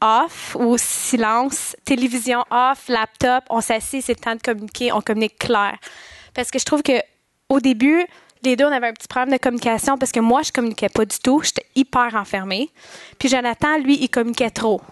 off ou silence, télévision off, laptop, on s'assied, c'est le temps de communiquer, on communique clair. Parce que je trouve que au début, les deux, on avait un petit problème de communication parce que moi, je communiquais pas du tout. J'étais hyper enfermée. Puis Jonathan, lui, il communiquait trop.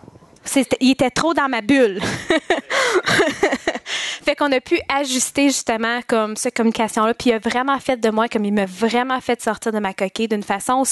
Il était trop dans ma bulle. fait qu'on a pu ajuster justement comme cette communication-là. Puis il a vraiment fait de moi, comme il m'a vraiment fait sortir de ma coquille d'une façon où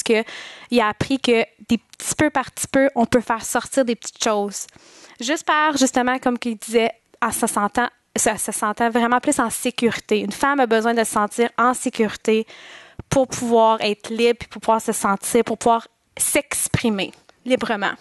il a appris que des petits peu par petit peu, on peut faire sortir des petites choses. Juste par, justement, comme qu'il disait, en se sentant, se, se sentant vraiment plus en sécurité. Une femme a besoin de se sentir en sécurité pour pouvoir être libre, pour pouvoir se sentir, pour pouvoir s'exprimer librement.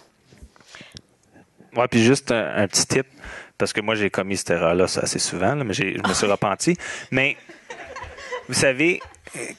Ouais, puis juste un, petit tip, parce que moi, j'ai commis cette erreur-là assez souvent, là, mais je me suis repenti. Mais, vous savez,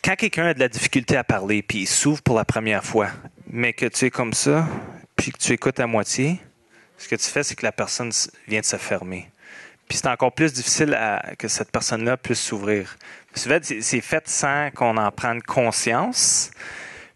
quand quelqu'un a de la difficulté à parler, puis il s'ouvre pour la première fois, mais que tu es comme ça, puis que tu écoutes à moitié, ce que tu fais, c'est que la personne vient de se fermer. Puis c'est encore plus difficile que cette personne-là puisse s'ouvrir. Souvent, c'est fait sans qu'on en prenne conscience.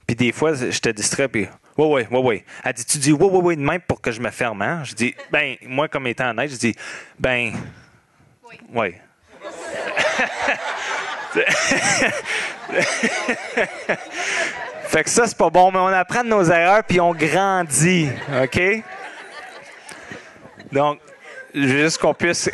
Puis des fois, je te distrais, puis ouais, ouais, ouais, ouais. Elle dit, tu dis ouais, ouais, ouais, de même pour que je me ferme, hein? Je dis, ben, moi, comme étant honnête, je dis, ben, ouais. fait que ça, c'est pas bon, mais on apprend de nos erreurs puis on grandit. OK? Donc, juste qu'on puisse.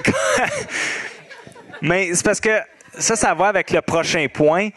mais c'est parce que ça, ça va avec le prochain point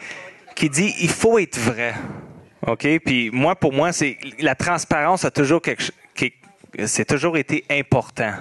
qui dit il faut être vrai. OK? Puis moi, pour moi, c'est la transparence a toujours quelque c'est toujours été important.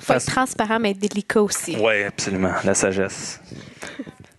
faut être transparent, mais être délicat aussi. Oui, absolument. La sagesse.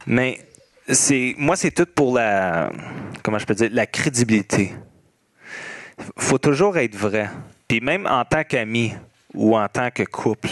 Mais c'est moi, c'est tout pour la comment je peux dire la crédibilité. Faut toujours être vrai. Puis même en tant qu'ami ou en tant que couple,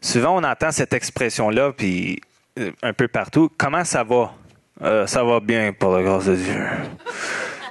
souvent on entend cette expression-là, puis euh, un peu partout. Comment ça va? Euh, Ça va bien, pour la grâce de Dieu.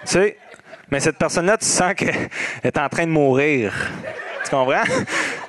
Tu sais, mais cette personne-là, tu sens qu'elle est en train de mourir. Tu comprends?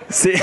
C'est.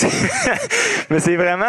Mais c'est vraiment.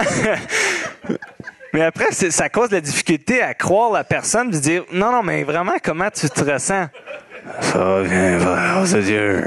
mais après, ça cause la difficulté à croire la personne, de dire non, non, mais vraiment, comment tu te ressens? Ça bien, frère, c'est Dieu.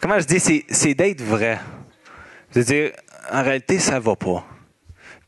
Comment je dis, c'est, c'est d'être vrai. De dire, en réalité, ça va pas.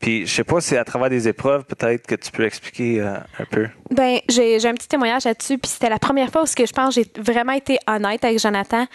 Puis, je sais pas si à travers des épreuves, peut-être que tu peux expliquer euh, un peu. Ben, j'ai un petit témoignage là-dessus, puis c'était la première fois où je pense j'ai vraiment été honnête avec Jonathan.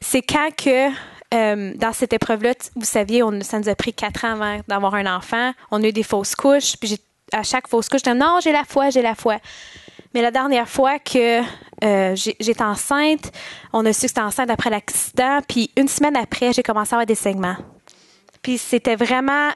C'est quand que euh, dans cette épreuve-là, vous saviez, ça nous a pris quatre ans avant d'avoir un enfant. On a eu des fausses couches, puis à chaque fausse couche, j'étais non, j'ai la foi, j'ai la foi. Mais la dernière fois que euh, j'étais enceinte, on a su que j'étais enceinte après l'accident, puis une semaine après, j'ai commencé à avoir des segments. Puis c'était vraiment,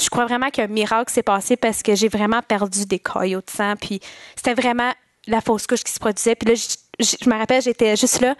je crois vraiment qu'un miracle s'est passé parce que j'ai vraiment perdu des caillots de sang. Puis c'était vraiment la fausse couche qui se produisait. Puis là, je, me rappelle, j'étais juste là.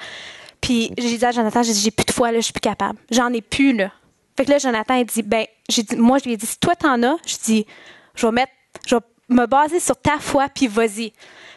Puis j'ai dit à Jonathan, j'ai dit, j'ai plus de foi, là, je suis plus capable. J'en ai plus, là. Fait que là, Jonathan, il dit, ben, j'ai dit, moi, je lui ai dit, si toi t'en as, je dis, je vais mettre, je vais me baser sur ta foi, puis vas-y.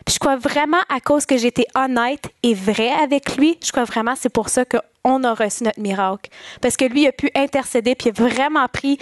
Puis je crois vraiment, à cause que j'étais honnête et vrai avec lui, je crois vraiment c'est pour ça qu'on a reçu notre miracle. Parce que lui, a pu intercéder, puis a vraiment pris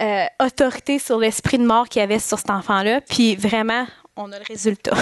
euh, autorité sur l'esprit de mort qu'il avait sur cet enfant-là. Puis vraiment, on a le résultat.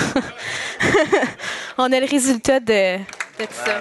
on a le résultat de, tout ça.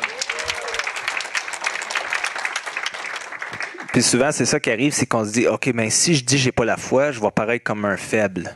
Puis souvent, c'est ça qui arrive, c'est qu'on se dit, OK, mais si je dis j'ai pas la foi, je vais paraître comme un faible.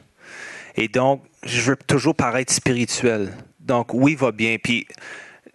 Et donc, je veux toujours paraître spirituel. Donc, oui, va bien. Puis,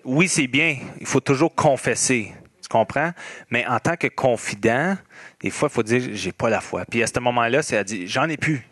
oui, c'est bien. Il faut toujours confesser. Tu comprends? Mais en tant que confident, des fois, il faut dire, j'ai pas la foi. Puis à ce moment-là, c'est à dire, j'en ai plus.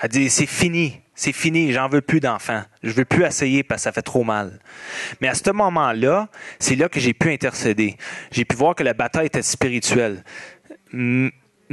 Elle dit, c'est fini. C'est fini. J'en veux plus d'enfants. Je veux plus essayer parce que ça fait trop mal. Mais à ce moment-là, c'est là que j'ai pu intercéder. J'ai pu voir que la bataille était spirituelle.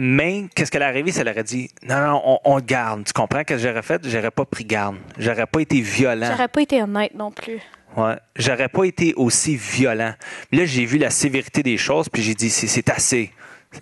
Mais qu'est-ce qu'elle a arrivé? C'est qu'elle aurait dit, non, non, on, garde. Tu comprends? Qu'est-ce que j'aurais fait? J'aurais pas pris garde. J'aurais pas été violent. J'aurais pas été honnête non plus. Ouais. J'aurais pas été aussi violent. Là, j'ai vu la sévérité des choses, puis j'ai dit, c'est, assez.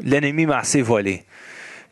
L'ennemi m'a assez volé.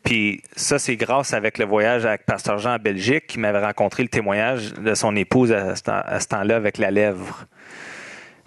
Puis ça, c'est grâce avec le voyage avec Pasteur Jean en Belgique qui m'avait rencontré le témoignage de son épouse à ce temps- à ce temps-là avec la lèvre.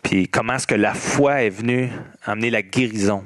Puis comment est-ce que la foi est venue amener la guérison?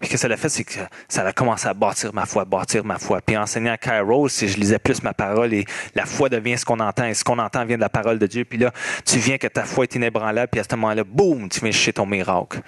Puis que ça l'a fait, c'est que ça a commencé à bâtir ma foi, bâtir ma foi. Puis enseignant Kairos, si je lisais plus ma parole et la foi devient ce qu'on entend et ce qu'on entend vient de la parole de Dieu. Puis là, tu viens que ta foi est inébranlable, puis à ce moment-là, boum, tu viens chercher ton miracle.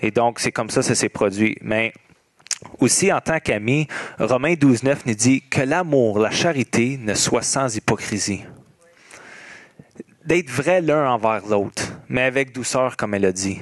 Et donc, c'est comme ça que ça s'est produit. Mais aussi, en tant qu'ami, Romains 12, 9 nous dit que l'amour, la charité ne soit sans hypocrisie. D'être vrai l'un envers l'autre, mais avec douceur, comme elle a dit.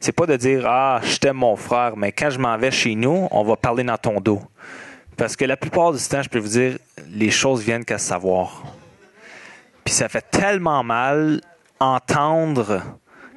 C'est pas de dire Ah, je t'aime mon frère, mais quand je m'en vais chez nous, on va parler dans ton dos. Parce que la plupart du temps, je peux vous dire, les choses viennent qu'à savoir. Puis ça fait tellement mal entendre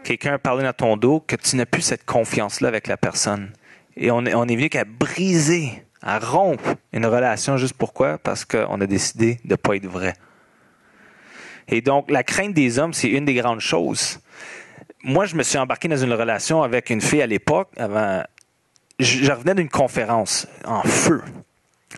quelqu'un parler dans ton dos que tu n'as plus cette confiance-là avec la personne. Et on est, on est venu qu'à briser, à rompre une relation juste pourquoi? Parce qu'on a décidé de ne pas être vrai. Et donc, la crainte des hommes, c'est une des grandes choses. Moi, je me suis embarqué dans une relation avec une fille à l'époque, avant. Je, revenais d'une conférence en feu.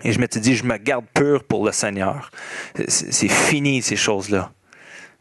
Et je m'étais dit, je me garde pur pour le Seigneur. C'est fini, ces choses-là.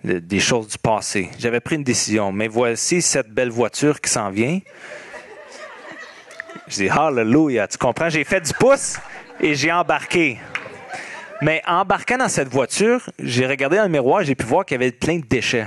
Des choses du passé. J'avais pris une décision, mais voici cette belle voiture qui s'en vient. Je dis, Hallelujah. Tu comprends? J'ai fait du pouce et j'ai embarqué. Mais embarquant dans cette voiture, j'ai regardé dans le miroir, j'ai pu voir qu'il y avait plein de déchets.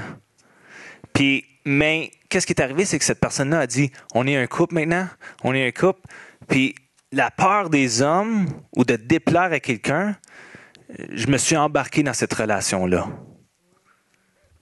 Puis, mais qu'est-ce qui est arrivé, c'est que cette personne-là a dit, on est un couple maintenant, on est un couple. Puis la peur des hommes ou de déplaire à quelqu'un, je me suis embarqué dans cette relation-là.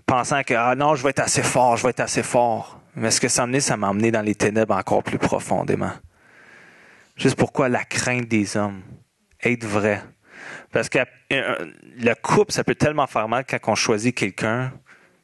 Pensant que, ah non, je vais être assez fort, je vais être assez fort. Mais ce que ça m'a amené, ça m'a emmené dans les ténèbres encore plus profondément. Juste pourquoi la crainte des hommes. Être vrai. Parce que euh, le couple, ça peut tellement faire mal quand on choisit quelqu'un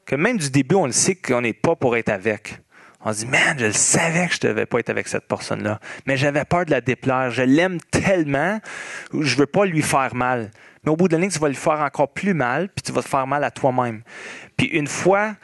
que même du début, on le sait qu'on n'est pas pour être avec. On se dit, man, je le savais que je devais pas être avec cette personne-là. Mais j'avais peur de la déplaire. Je l'aime tellement, je veux pas lui faire mal. Mais au bout de la ligne, tu vas lui faire encore plus mal, puis tu vas te faire mal à toi-même. Puis une fois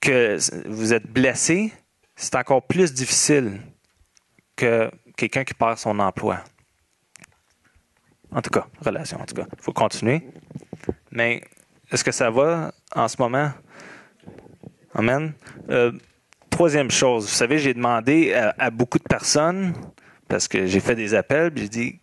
que vous êtes blessé, c'est encore plus difficile que quelqu'un qui perd son emploi. En tout cas, relation, en tout cas. Il faut continuer. Mais est-ce que ça va en ce moment? Amen. Euh, troisième chose, vous savez, j'ai demandé à, beaucoup de personnes, parce que j'ai fait des appels, j'ai dit,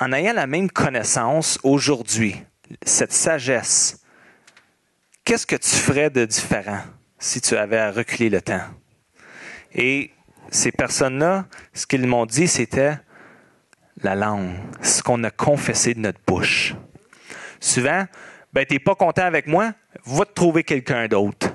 en ayant la même connaissance aujourd'hui, cette sagesse, qu'est-ce que tu ferais de différent si tu avais à reculer le temps? Et ces personnes-là, ce qu'ils m'ont dit, c'était la langue, ce qu'on a confessé de notre bouche. Souvent, ben, t'es pas content avec moi, va te trouver quelqu'un d'autre.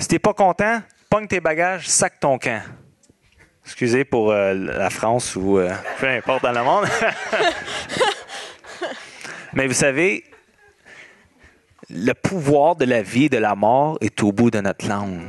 Si t'es pas content, pogne tes bagages, sac ton camp. Excusez pour euh, la France ou euh, peu importe dans le monde. Mais vous savez, le pouvoir de la vie et de la mort est au bout de notre langue.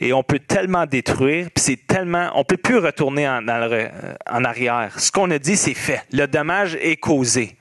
Et on peut tellement détruire, puis c'est tellement, on peut plus retourner en, euh, en arrière. Ce qu'on a dit, c'est fait. Le dommage est causé.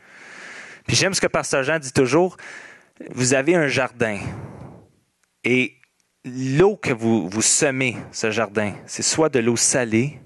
Puis j'aime ce que Pasteur Jean dit toujours. Vous avez un jardin. Et l'eau que vous, vous semez, ce jardin, c'est soit de l'eau salée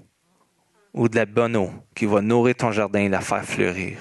ou de la bonne eau qui va nourrir ton jardin et la faire fleurir.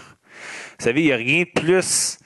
Vous savez, il n'y a rien de plus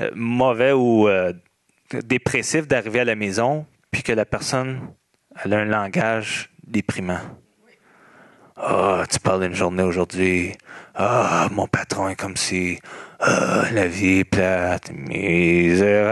euh, mauvais ou euh, dépressif d'arriver à la maison puis que la personne a un langage déprimant. Ah, tu parles d'une journée aujourd'hui. Ah, mon patron est comme si. Ah, la vie est plate, misérable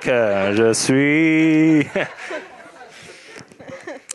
que je suis.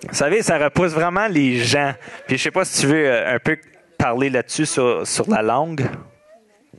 Vous savez, ça repousse vraiment les gens. Puis je sais pas si tu veux euh, un peu parler là-dessus sur, sur la langue,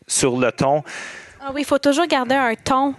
sur le ton. Ah oui, il faut toujours garder un ton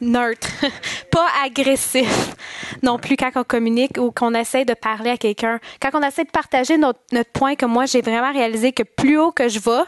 neutre, pas agressif non plus quand on communique ou qu'on essaie de parler à quelqu'un. Quand on essaie de partager notre, point, que moi, j'ai vraiment réalisé que plus haut que je vais,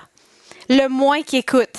le moins qu'il écoute.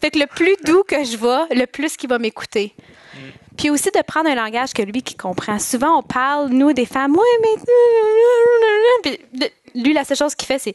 Fait que le plus doux que je vais, le plus qu'il va m'écouter. Puis aussi de prendre un langage que lui qui comprend. Souvent, on parle, nous, des femmes, oui, mais. Puis, lui, la seule chose qu'il fait, c'est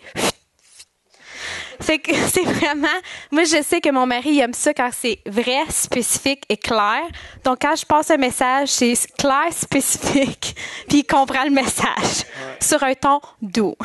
fait que c'est vraiment. Moi, je sais que mon mari aime ça quand c'est vrai, spécifique et clair. Donc, quand je passe un message, c'est clair, spécifique, puis il comprend le message sur un ton doux.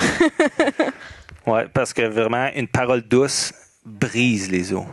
oui, parce que vraiment, une parole douce brise les os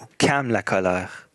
ou calme la colère.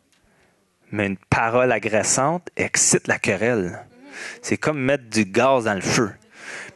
Mais une parole agressante excite la querelle. C'est comme mettre du gaz dans le feu.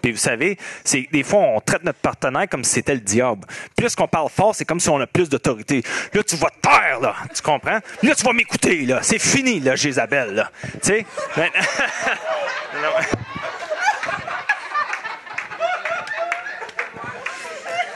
Puis vous savez, c'est des fois on traite notre partenaire comme si c'était le diable. Plus qu'on parle fort, c'est comme si on a plus d'autorité. Là, tu vas te taire, là. Tu comprends? Là, tu vas m'écouter, là. C'est fini, là, Jézabel, là. Tu sais?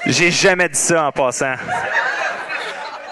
J'ai jamais dit ça en passant.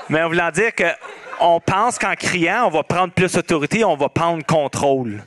Mais en voulant dire que on pense qu'en criant, on va prendre plus d'autorité, on va prendre contrôle.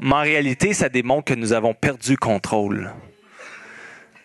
Mais en réalité, ça démontre que nous avons perdu contrôle.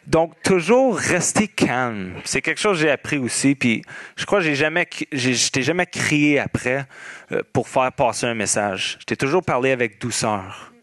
Donc, toujours rester calme. C'est quelque chose que j'ai appris aussi. Puis, je crois que j'ai jamais, je t'ai jamais crié après euh, pour faire passer un message. Je t'ai toujours parlé avec douceur.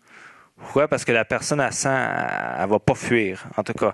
Pourquoi? Parce que la personne, elle sent, elle, va pas fuir. En tout cas,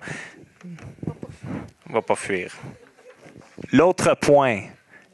elle va pas fuir. L'autre point,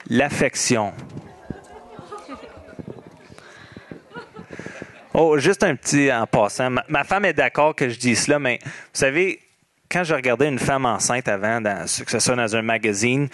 l'affection. Oh, juste un petit en passant. Ma, femme est d'accord que je dise cela, mais vous savez, quand je regardais une femme enceinte avant, dans, que ce soit dans un magazine,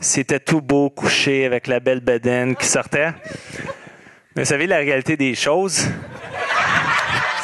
c'était tout beau, couché avec la belle bedaine qui sortait. Mais vous savez, la réalité des choses,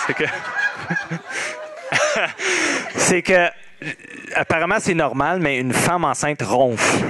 c'est que. c'est que. Apparemment, c'est normal, mais une femme enceinte ronfle.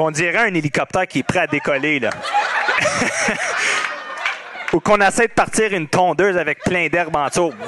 On dirait un hélicoptère qui est prêt à décoller, là. ou qu'on essaie de partir une tondeuse avec plein d'herbe en dessous.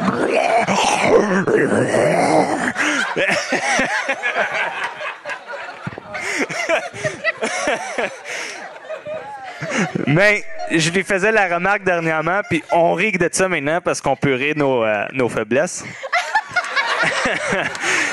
Mais je lui faisais la remarque dernièrement, puis on rit de ça maintenant parce qu'on peut rire nos, euh, nos faiblesses.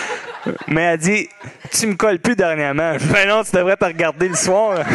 Mais elle dit Tu me colles plus dernièrement. Je Ben non, tu devrais te regarder le soir.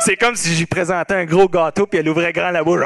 C'est comme si j'y présentais un gros gâteau puis elle ouvrait grand la bouche.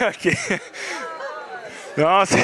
OK. Non, c'est.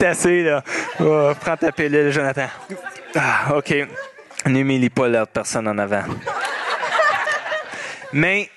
assez, là. Prends ta pilule, Jonathan. Ah, OK. N'humilie pas l'autre personne en avant. Mais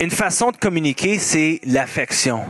une façon de communiquer, c'est l'affection.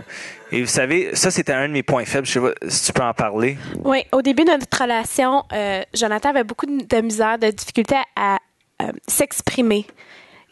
Et vous savez, ça, c'était un de mes points faibles. Je sais pas si tu peux en parler. Oui, au début de notre relation, euh, Jonathan avait beaucoup de misère, de difficulté à euh, s'exprimer.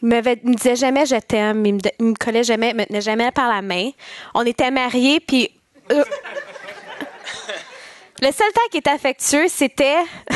Il, me disait jamais je t'aime, il il me collait jamais, il me tenait jamais par la main. On était mariés, puis euh, le seul temps qui était affectueux, c'était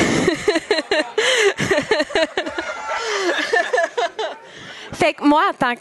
fait que moi, en tant que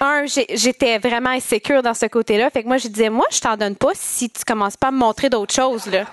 un, j'étais vraiment insécure dans ce côté-là. Fait que moi, je disais, moi, je t'en donne pas si tu commences pas à me montrer d'autres choses, là.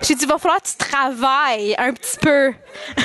J'ai dit, va falloir que tu travailles un petit peu.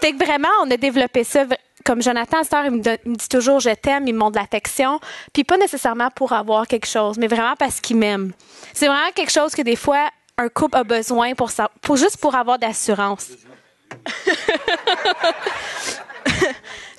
fait que vraiment, on a développé ça. Comme Jonathan, heure, il il me dit toujours je t'aime, il me montre de l'affection. Puis pas nécessairement pour avoir quelque chose, mais vraiment parce qu'il m'aime. C'est vraiment quelque chose que des fois, un couple a besoin pour juste pour avoir d'assurance.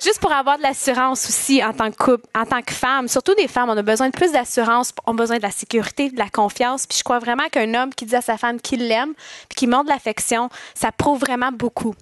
juste pour avoir de l'assurance aussi en tant que couple, en tant que femme. Surtout des femmes, on a besoin de plus d'assurance, on a besoin de la sécurité, de la confiance. Puis je crois vraiment qu'un homme qui dit à sa femme qu'il l'aime, puis qui montre de l'affection, ça prouve vraiment beaucoup.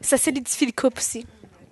Ça solidifie le couple aussi.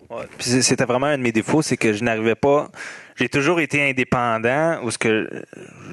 Ouais, c'était vraiment un de mes défauts, c'est que je n'arrivais pas. J'ai toujours été indépendant, ou ce que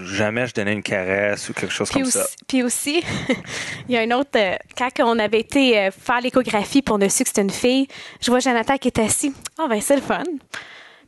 jamais je donnais une caresse ou quelque chose Puis comme aussi, ça. puis aussi, il y a un autre. euh, quand on avait été euh, faire l'échographie, on a su que c'était une fille, je vois Jonathan qui est assis. Ah, ben, c'est le fun.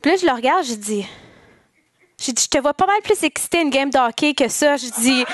Puis là, je le regarde, je dis. J'ai dit, je te vois pas mal plus excité une game de hockey que ça. Je dis.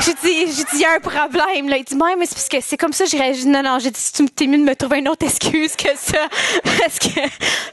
J'ai dit, j'ai dit, il y a un problème, là. Il dit, mais c'est parce que c'est comme ça, j'ai réagi. Non, non, j'ai dit, tu t'es mieux de me trouver une autre excuse que ça. Parce que.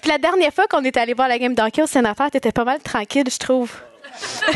Puis la dernière fois qu'on est allé voir la game de hockey au sénateur, t'étais pas mal tranquille, je trouve.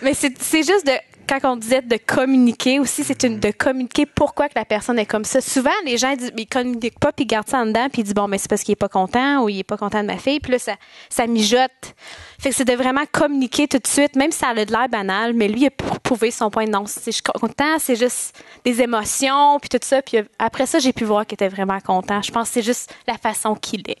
Mais c'est juste de quand on disait de communiquer aussi, c'est une de communiquer pourquoi que la personne est comme ça. Souvent, les gens disent, ils communiquent pas puis ils gardent ça en dedans puis ils disent bon, mais c'est parce qu'il est pas content ou il est pas content de ma fille. Puis là, ça, ça mijote. Fait que c'est de vraiment communiquer tout de suite, même si ça a de l'air banal, mais lui il a prouver son point de non. C'est je suis content, c'est juste des émotions puis tout ça. Puis après ça, j'ai pu voir qu'il était vraiment content. Je pense que c'est juste la façon qu'il est.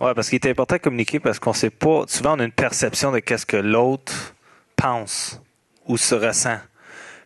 Ouais, parce qu'il est important de communiquer parce qu'on sait pas. Souvent, on a une perception de qu'est-ce que l'autre pense ou se ressent.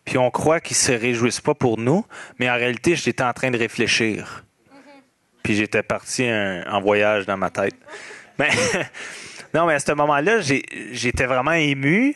Puis on croit qu'il se réjouisse pas pour nous, mais en réalité, j'étais en train de réfléchir. Puis j'étais parti un- en voyage dans ma tête. Mais non, mais à ce moment-là, j'étais vraiment ému.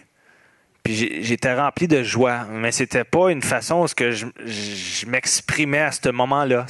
Puis j'étais rempli de joie, mais c'était pas une façon où je, je m'exprimais à ce moment-là.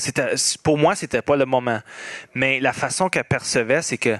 Pour moi, c'était pas le moment. Mais la façon qu'elle percevait, c'est que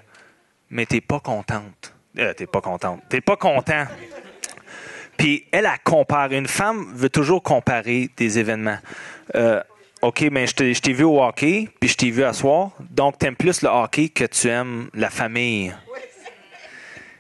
mais t'es pas contente. Euh, t'es pas contente. T'es pas content. Puis elle, elle compare. Une femme veut toujours comparer des événements. Euh, OK, mais je t'ai je t'ai vu au hockey, puis je t'ai vu à. Donc, t'aimes plus le hockey que tu aimes la famille.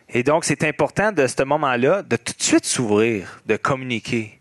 Et donc, c'est important de ce moment-là de tout de suite s'ouvrir, de communiquer.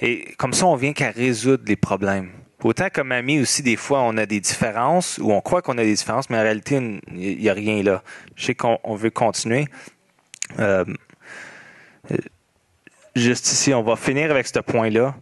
Et comme ça, on vient qu'à résoudre les problèmes. Autant comme ami aussi, des fois, on a des différences ou on croit qu'on a des différences, mais en réalité, il n'y a rien là. Je sais qu'on on veut continuer. Euh, juste ici, on va finir avec ce point-là.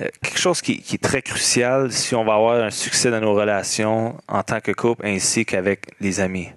Euh, quelque chose qui, qui est très crucial si on va avoir un succès dans nos relations en tant que couple ainsi qu'avec les amis.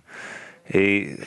Et euh,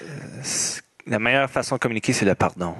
la meilleure façon de communiquer, c'est le pardon.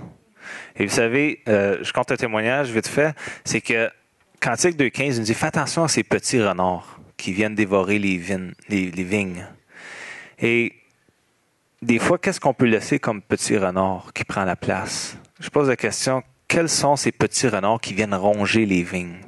Et vous savez, euh, je compte un témoignage vite fait, c'est que Cantique 2.15 il nous dit Fais attention à ces petits renards qui viennent dévorer les, vignes- les vignes. Et des fois, qu'est-ce qu'on peut laisser comme petit renard qui prend la place? Je pose la question, quels sont ces petits renards qui viennent ronger les vignes?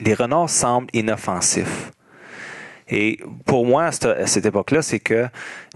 Les renards semblent inoffensifs. Et pour moi, à cette, époque-là, c'est que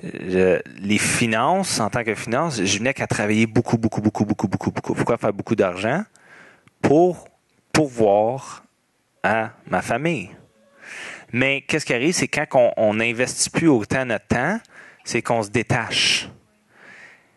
euh, les finances, en tant que finance, je venais qu'à travailler beaucoup, beaucoup, beaucoup, beaucoup, beaucoup, beaucoup. Pourquoi faire beaucoup d'argent? pour pourvoir à ma famille. Mais qu'est-ce qui arrive, c'est quand on n'investit plus autant notre temps, c'est qu'on se détache.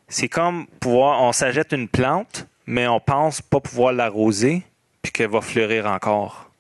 C'est comme pouvoir, on s'achète une plante, mais on pense pas pouvoir l'arroser, puis qu'elle va fleurir encore.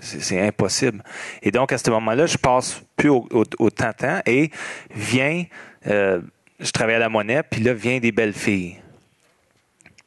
C'est impossible. Et donc, à ce moment-là, je passe plus au, au, temps et vient, euh, je travaille à la monnaie, puis là, vient des belles filles.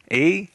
Et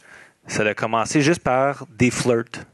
ça a commencé juste par des flirts.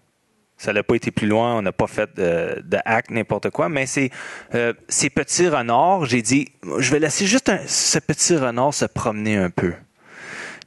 Ça n'a pas été plus loin, on n'a pas fait de, de hack, n'importe quoi, mais c'est euh, ces petits renards, j'ai dit, je vais laisser juste ce petit renard se promener un peu.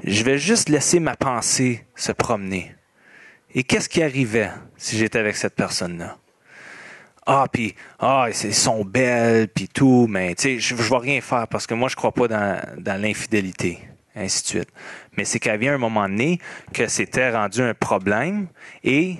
Je vais juste laisser ma pensée se promener. Et qu'est-ce qui arrivait si j'étais avec cette personne-là? Ah, puis, ah, ils sont belles, puis tout, mais tu sais, je ne vais rien faire parce que moi, je crois pas dans, l'infidélité, ainsi de suite. Mais c'est avait un moment donné que c'était rendu un problème et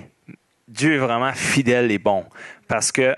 Dieu est vraiment fidèle et bon. Parce que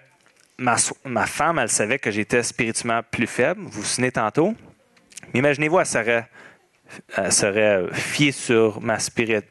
ma, ma femme, elle savait que j'étais spirituellement plus faible. Vous vous souvenez tantôt? Mais imaginez-vous, elle serait, serait fiée sur ma spirit,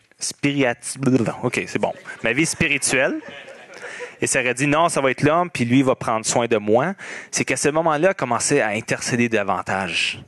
OK, c'est bon. Ma vie spirituelle. Et ça aurait dit non, ça va être l'homme, puis lui va prendre soin de moi. C'est qu'à ce moment-là, elle a commencé à intercéder davantage.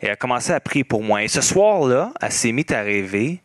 Et elle a commencé à prier pour moi. Et ce soir-là, elle s'est mise à rêver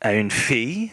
à une fille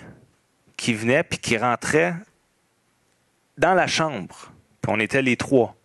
qui venait puis qui rentrait dans la chambre. Puis on était les trois.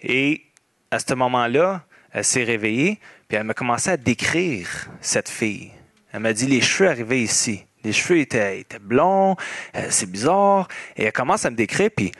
Et à ce moment-là, elle s'est réveillée, elle m'a commencé à décrire cette fille. Elle m'a dit les cheveux arrivaient ici. Les cheveux étaient, blonds, euh, c'est bizarre. Et elle commence à me décrire, puis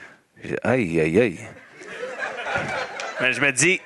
aïe, aïe, aïe. Mais je me dis,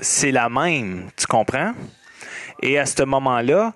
c'est la même, tu comprends? Et à ce moment-là,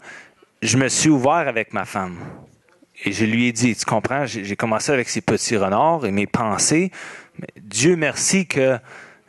je me suis ouvert avec ma femme. Et je lui ai dit, tu comprends, j'ai commencé avec ces petits renards et mes pensées. Mais Dieu merci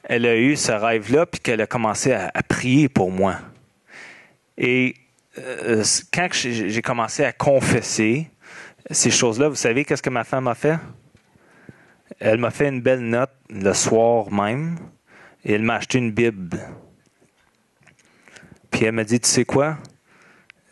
qu'elle a eu ce rêve-là puis qu'elle a commencé à, prier pour moi. Et euh, quand j'ai commencé à confesser ces choses-là, vous savez qu'est-ce que ma femme a fait? Elle m'a fait une belle note le soir même et elle m'a acheté une Bible. Puis elle m'a dit, tu sais quoi?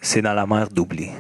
C'est dans la mer d'oubli.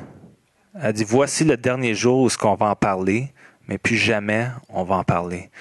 Elle dit, voici le dernier jour où ce qu'on va en parler, mais plus jamais on va en parler.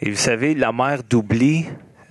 Et vous savez, la mer d'oubli,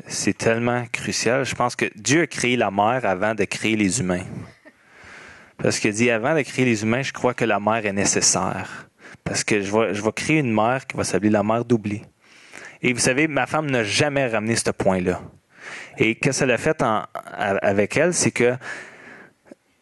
c'est tellement crucial. Je pense que Dieu a créé la mer avant de créer les humains. Parce qu'il dit, avant de créer les humains, je crois que la mer est nécessaire. Parce que je vais, je créer une mer qui va s'appeler la mer d'oubli. Et vous savez, ma femme n'a jamais ramené ce point-là. Et qu'est-ce qu'elle a fait avec elle, c'est que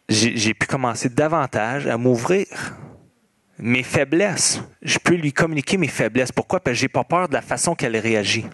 j'ai pu commencer davantage à m'ouvrir. Mes faiblesses, je peux lui communiquer mes faiblesses. Pourquoi? Parce que j'ai pas peur de la façon qu'elle réagit.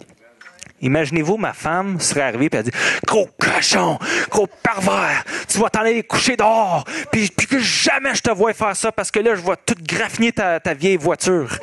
Imaginez-vous, ma femme serait arrivée et elle dit Gros cochon, gros pervers, tu vas t'en aller coucher dehors, puis, que jamais je te vois faire ça parce que là, je vois tout graffiner ta, ta vieille voiture.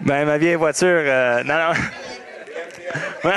ben, ma vieille voiture, euh, non, non.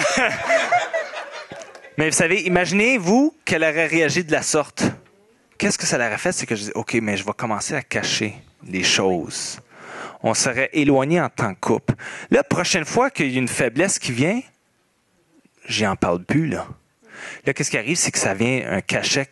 Mais vous savez, imaginez-vous qu'elle aurait réagi de la sorte. Qu'est-ce que ça l'aurait fait? C'est que je dis, OK, mais je vais commencer à cacher les choses. On serait éloigné en tant que couple. La prochaine fois qu'il y a une faiblesse qui vient, j'en parle plus, là. Là, qu'est-ce qui arrive? C'est que ça vient un cachet,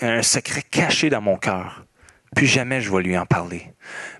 un secret caché dans mon cœur. Plus jamais je vais lui en parler.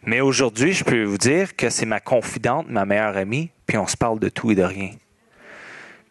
Mais aujourd'hui, je peux vous dire que c'est ma confidente, ma meilleure amie, puis on se parle de tout et de rien.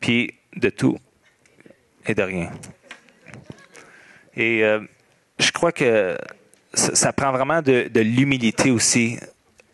Puis de tout et de rien. Et euh, je crois que ça, prend vraiment de, l'humilité aussi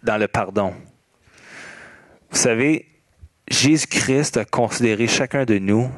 dans le pardon. Vous savez, Jésus-Christ a considéré chacun de nous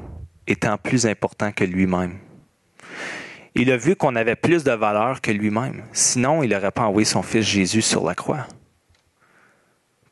étant plus important que lui-même. Il a vu qu'on avait plus de valeur que lui-même. Sinon, il n'aurait pas envoyé son fils Jésus sur la croix.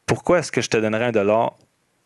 Pourquoi est-ce que je te donnerais un dollar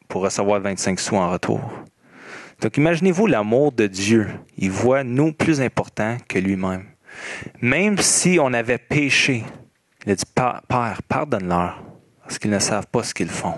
pour recevoir 25 sous en retour? Donc imaginez-vous l'amour de Dieu. Il voit nous plus importants que lui-même. Même si on avait péché, il a dit, Père, pardonne-leur, parce qu'ils ne savent pas ce qu'ils font.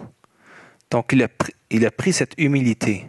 Donc il a, pris, cette humilité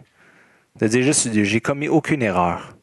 de dire juste j'ai commis aucune erreur,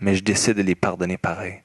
mais je décide de les pardonner pareil.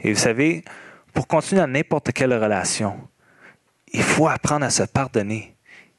Et vous savez, pour continuer dans n'importe quelle relation, il faut apprendre à se pardonner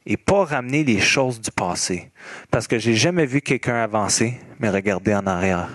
et pas ramener les choses du passé. Parce que j'ai jamais vu quelqu'un avancer, mais regarder en arrière.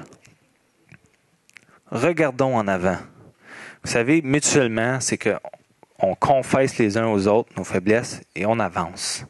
Regardons en avant. Vous savez, mutuellement, c'est que on confesse les uns aux autres nos faiblesses et on avance.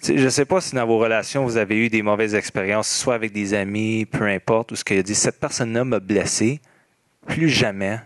Je ne sais pas si dans vos relations, vous avez eu des mauvaises expériences, soit avec des amis, peu importe, ou ce qu'il a dit, cette personne-là m'a blessé, plus jamais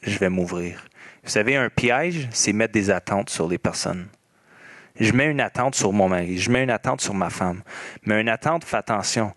je vais m'ouvrir. Vous savez, un piège, c'est mettre des attentes sur les personnes. Je mets une attente sur mon mari, je mets une attente sur ma femme. Mais une attente, fais attention.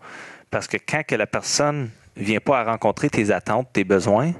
Parce que quand que la personne ne vient pas à rencontrer tes attentes, tes besoins,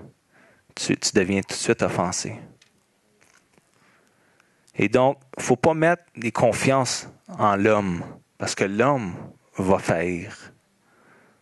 tu, deviens tout de suite offensé. Et donc, il ne faut pas mettre des confiances en l'homme, parce que l'homme va faillir.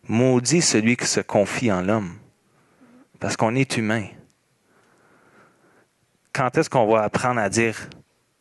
Maudit celui qui se confie en l'homme, parce qu'on est humain. Quand est-ce qu'on va apprendre à dire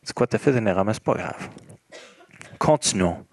C'est quoi, tu as fait une erreur, c'est pas grave. Continuons.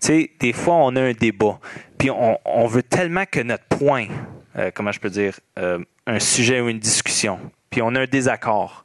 Tu sais, des fois, on a un débat, puis on, veut tellement que notre point, euh, comment je peux dire, euh, un sujet ou une discussion, puis on a un désaccord.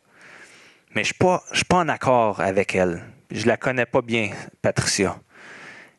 Mais je ne suis, pas en accord avec elle. Je la connais pas bien, Patricia.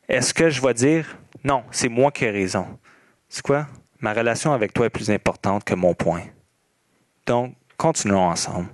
Est-ce que je vais dire non, c'est moi qui ai raison? C'est quoi? Ma relation avec toi est plus importante que mon point. Donc, continuons ensemble.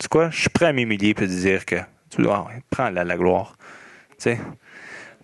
C'est quoi? Je suis prêt à m'humilier et dire que tu dois prends la, la gloire.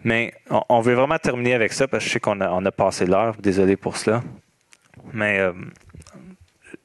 Mais on, veut vraiment terminer avec ça parce que je sais qu'on a, passé l'heure. Désolé pour cela. Mais euh,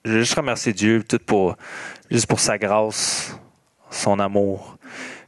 je veux juste remercier Dieu tout pour, juste pour sa grâce, son amour.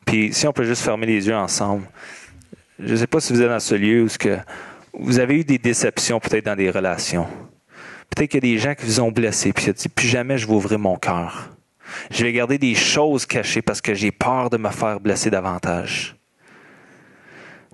Puis si on peut juste fermer les yeux ensemble. Je ne sais pas si vous êtes dans ce lieu où que vous avez eu des déceptions peut-être dans des relations. Peut-être qu'il y a des gens qui vous ont blessé, puis dit plus jamais je vais ouvrir mon cœur. Je vais garder des choses cachées parce que j'ai peur de me faire blesser davantage.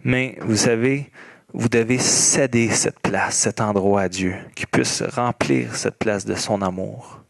Mais vous savez, vous devez céder cette place, cet endroit à Dieu, qui puisse remplir cette place de son amour.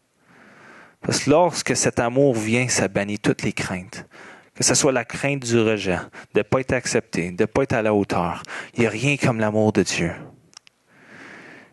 Parce que lorsque cet amour vient, ça bannit toutes les craintes. Que ce soit la crainte du rejet, de ne pas être accepté, de ne pas être à la hauteur. Il n'y a rien comme l'amour de Dieu.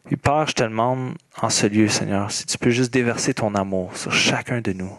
Et Père, je te demande en ce lieu, Seigneur, si tu peux juste déverser ton amour sur chacun de nous.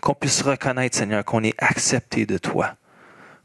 Qu'on puisse reconnaître, Seigneur, qu'on est accepté de toi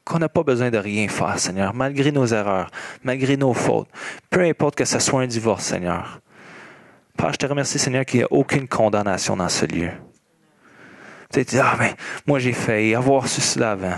qu'on n'a pas besoin de rien faire, Seigneur, malgré nos erreurs, malgré nos fautes. Peu importe que ce soit un divorce, Seigneur. Père, je te remercie, Seigneur, qu'il n'y a aucune condamnation dans ce lieu. Tu dit, ah, mais moi j'ai failli avoir su cela avant.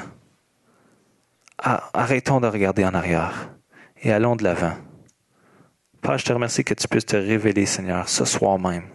Ah, arrêtons de regarder en arrière et allons de l'avant. Père, je te remercie que tu puisses te révéler, Seigneur, ce soir même,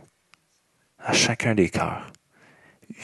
à chacun des cœurs.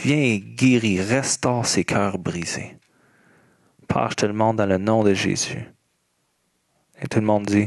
Viens guérir, restaure ces cœurs brisés. Pâche tout le monde dans le nom de Jésus. Et tout le monde dit.